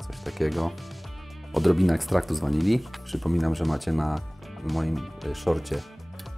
coś takiego odrobina ekstraktu z wanilii. Przypominam, że macie na moim y, szorcie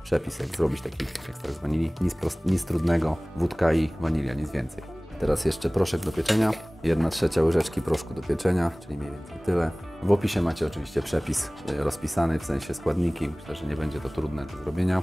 przepis, jak zrobić taki ekstrakt z wanilii. Nic, prost, nic trudnego, wódka i wanilia, nic więcej. Teraz jeszcze proszek do pieczenia, 1 trzecia łyżeczki proszku do pieczenia, czyli mniej więcej tyle. W opisie macie oczywiście przepis y, rozpisany, w sensie składniki. Myślę, że nie będzie to trudne do zrobienia.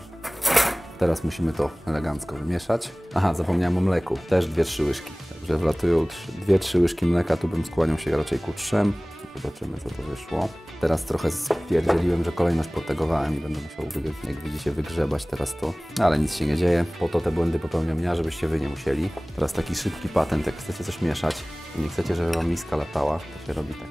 Teraz musimy to elegancko wymieszać. Aha, zapomniałem o mleku. Też 2-3 łyżki. Także wlatują 2-3 łyżki mleka. Tu bym skłaniał się raczej ku trzem. Zobaczymy, co to wyszło. Teraz trochę stwierdziłem, że kolejność potegowałem i będę musiał, jak widzicie, wygrzebać teraz to. Ale nic się nie dzieje. Po to te błędy popełniam ja, żebyście wy nie musieli. Teraz taki szybki patent. Jak chcecie coś mieszać i nie chcecie, żeby wam miska latała, to się robi tak.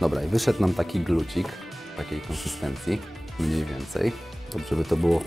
Dobra, i wyszedł nam taki glucik takiej konsystencji, mniej więcej. Dobrze by to było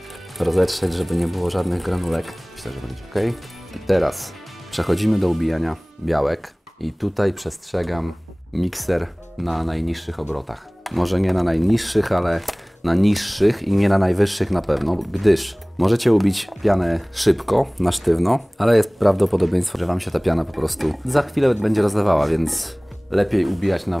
rozetrzeć, żeby nie było żadnych granulek. Myślę, że będzie ok. I teraz przechodzimy do ubijania białek i tutaj przestrzegam mikser na najniższych obrotach. Może nie na najniższych, ale na niższych i nie na najwyższych na pewno, gdyż możecie ubić pianę szybko, na sztywno, ale jest prawdopodobieństwo, że Wam się ta piana po prostu za chwilę będzie rozlewała, więc lepiej ubijać na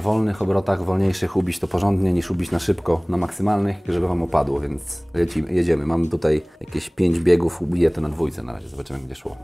wolnych obrotach, wolniejszych ubić to porządnie niż ubić na szybko, na maksymalnych, żeby Wam opadło, więc lecimy, jedziemy. Mam tutaj jakieś 5 biegów, ubiję to na dwójce na razie, zobaczymy będzie szło.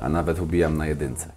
A nawet ubijam na jedynce.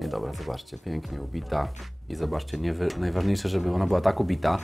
Nie dobra, zobaczcie, pięknie ubita i zobaczcie, najważniejsze, żeby ona była tak ubita,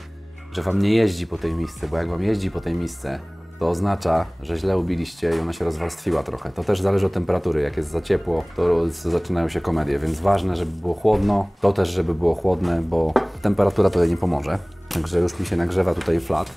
że Wam nie jeździ po tej misce, bo jak Wam jeździ po tej misce, to oznacza, że źle ubiliście i ona się rozwarstwiła trochę. To też zależy od temperatury. Jak jest za ciepło, to zaczynają się komedie, więc ważne, żeby było chłodno. To też, żeby było chłodne, bo temperatura tutaj nie pomoże. Także już mi się nagrzewa tutaj flat.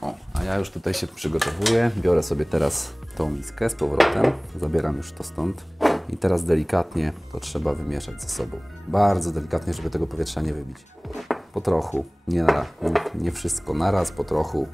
O, a ja już tutaj się przygotowuję. Biorę sobie teraz tą miskę z powrotem. Zabieram już to stąd. I teraz delikatnie to trzeba wymieszać ze sobą. Bardzo delikatnie, żeby tego powietrza nie wybić. Po trochu, nie, na, nie wszystko naraz, po trochu.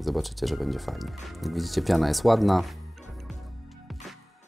Zobaczycie, że będzie fajnie. Jak widzicie, piana jest ładna.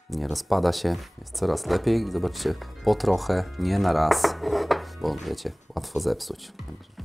Nie rozpada się, jest coraz lepiej. Zobaczcie, po trochę, nie na raz, bo wiecie, łatwo zepsuć.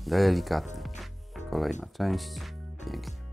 Delikatnie. Kolejna część. Pięknie.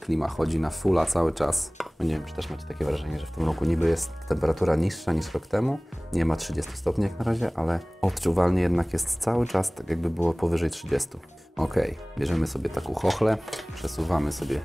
Klima chodzi na fulla cały czas. No Nie wiem, czy też macie takie wrażenie, że w tym roku niby jest temperatura niższa niż rok temu. Nie ma 30 stopni jak na razie, ale odczuwalnie jednak jest cały czas tak jakby było powyżej 30. Ok, bierzemy sobie taką chochlę, przesuwamy sobie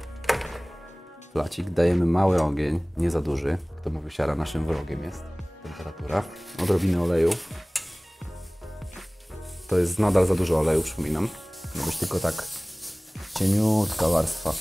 flacik, dajemy mały ogień, nie za duży. Kto mówi siara naszym wrogiem jest. temperatura. Odrobinę oleju. To jest nadal za dużo oleju, przypominam. Ma być tylko tak cieniutka warstwa.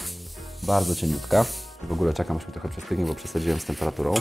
Bardzo cieniutka. W ogóle czekam, aż mi trochę przestygnie, bo przesadziłem z temperaturą.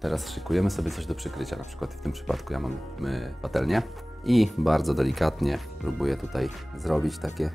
Teraz szykujemy sobie coś do przykrycia. Na przykład w tym przypadku ja mam y, patelnię i bardzo delikatnie próbuję tutaj zrobić takie,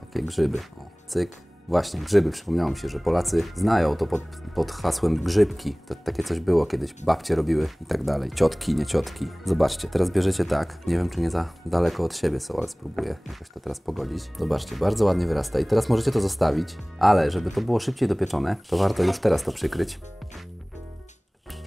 takie grzyby. O, cyk. Właśnie, grzyby. Przypomniało mi się, że Polacy znają to pod, pod hasłem grzybki. To takie coś było kiedyś. Babcie robiły i tak dalej. Ciotki, nie ciotki. Zobaczcie, teraz bierzecie tak. Nie wiem, czy nie za daleko od siebie są, ale spróbuję jakoś to teraz pogodzić. Zobaczcie, bardzo ładnie wyrasta. I teraz możecie to zostawić, ale żeby to było szybciej dopieczone, to warto już teraz to przykryć.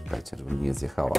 Czekajcie, żeby mi nie zjechała.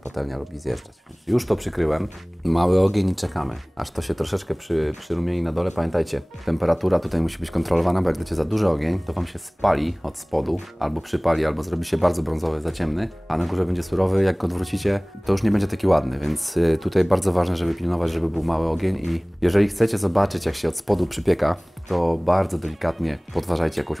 Patelnia lubi zjeżdżać. Więc Już to przykryłem. Mały ogień i czekamy. Aż to się troszeczkę przy, przyrumieni na dole. Pamiętajcie, temperatura tutaj musi być kontrolowana, bo jak dacie za duży ogień, to Wam się spali od spodu, albo przypali, albo zrobi się bardzo brązowy, za ciemny, a na górze będzie surowy. Jak go odwrócicie, to już nie będzie taki ładny, więc y, tutaj bardzo ważne, żeby pilnować, żeby był mały ogień i jeżeli chcecie zobaczyć, jak się od spodu przypieka, to bardzo delikatnie podważajcie jakąś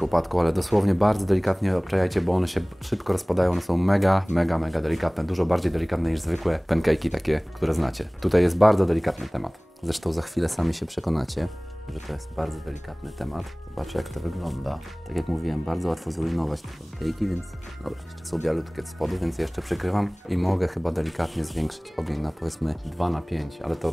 łopatką, ale dosłownie bardzo delikatnie obczajajcie, bo one się szybko rozpadają, one są mega, mega, mega delikatne, dużo bardziej delikatne niż zwykłe pancake'i takie, które znacie. Tutaj jest bardzo delikatny temat. Zresztą za chwilę sami się przekonacie, że to jest bardzo delikatny temat. Zobaczę jak to wygląda. Tak jak mówiłem, bardzo łatwo zrujnować te pancake'i, więc dobra, jeszcze są bialutkie od spodu, więc jeszcze przykrywam i mogę chyba delikatnie zwiększyć ogień na powiedzmy 2 na 5, ale to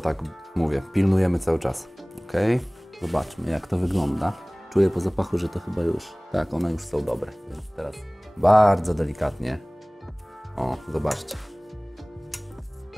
tak mówię, pilnujemy cały czas. Okej, zobaczmy jak to wygląda. Czuję po zapachu, że to chyba już, tak, one już są dobre, więc teraz bardzo delikatnie. O, zobaczcie.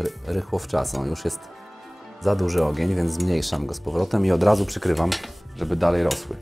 Ry rychło w czas, on już jest za duży ogień, więc zmniejszam go z powrotem i od razu przykrywam, żeby dalej rosły.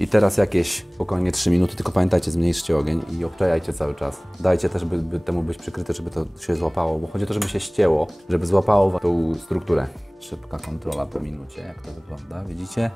I teraz jakieś spokojnie 3 minuty, tylko pamiętajcie, zmniejszcie ogień i obczajajcie cały czas. Dajcie też, by, by temu być przykryte, żeby to się złapało, bo chodzi o to, żeby się ścięło, żeby złapało tą strukturę. Szybka kontrola po minucie, jak to wygląda. Widzicie?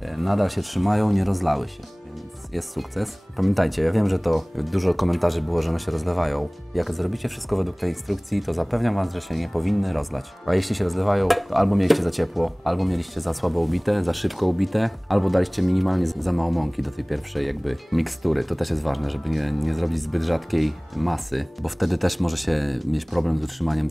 E, Nadal się trzymają, nie rozlały się, więc jest sukces. Pamiętajcie, ja wiem, że to dużo komentarzy było, że one się rozlewają. Jak zrobicie wszystko według tej instrukcji, to zapewniam Was, że się nie powinny rozlać. A jeśli się rozlewają, to albo mieliście za ciepło, albo mieliście za słabo ubite, za szybko ubite, albo daliście minimalnie za mało mąki do tej pierwszej jakby mikstury. To też jest ważne, żeby nie, nie zrobić zbyt rzadkiej masy, bo wtedy też może się mieć problem z utrzymaniem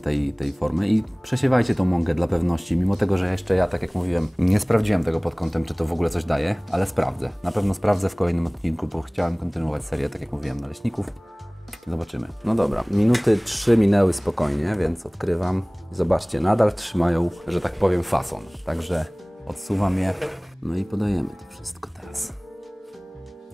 tej, tej formy i przesiewajcie tą mąkę dla pewności, mimo tego, że jeszcze ja, tak jak mówiłem, nie sprawdziłem tego pod kątem, czy to w ogóle coś daje, ale sprawdzę. Na pewno sprawdzę w kolejnym odcinku, bo chciałem kontynuować serię, tak jak mówiłem, naleśników. Zobaczymy. No dobra, minuty trzy minęły spokojnie, więc odkrywam. Zobaczcie, nadal trzymają, że tak powiem, fason. Także odsuwam je. No i podajemy to wszystko teraz.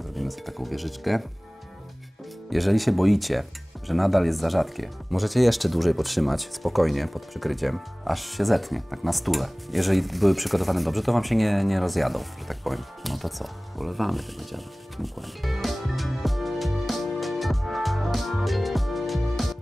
Zrobimy sobie taką wieżyczkę. Jeżeli się boicie, że nadal jest za rzadkie, możecie jeszcze dłużej potrzymać spokojnie pod przykryciem, aż się zetnie, tak na stule. Jeżeli były przygotowane dobrze, to Wam się nie, nie rozjadą, że tak powiem. No to co? Polewamy tego dziada takim układzie.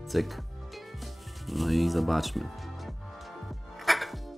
Cyk. No i zobaczmy.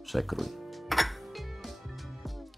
Przekrój.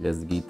Jest git.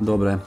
Dobre,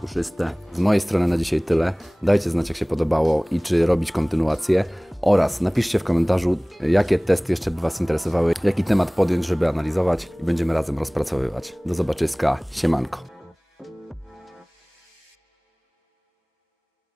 puszyste. Z mojej strony na dzisiaj tyle. Dajcie znać, jak się podobało i czy robić kontynuację. Oraz napiszcie w komentarzu, jakie testy jeszcze by Was interesowały, jaki temat podjąć, żeby analizować i będziemy razem rozpracowywać. Do zobaczyska. Siemanko.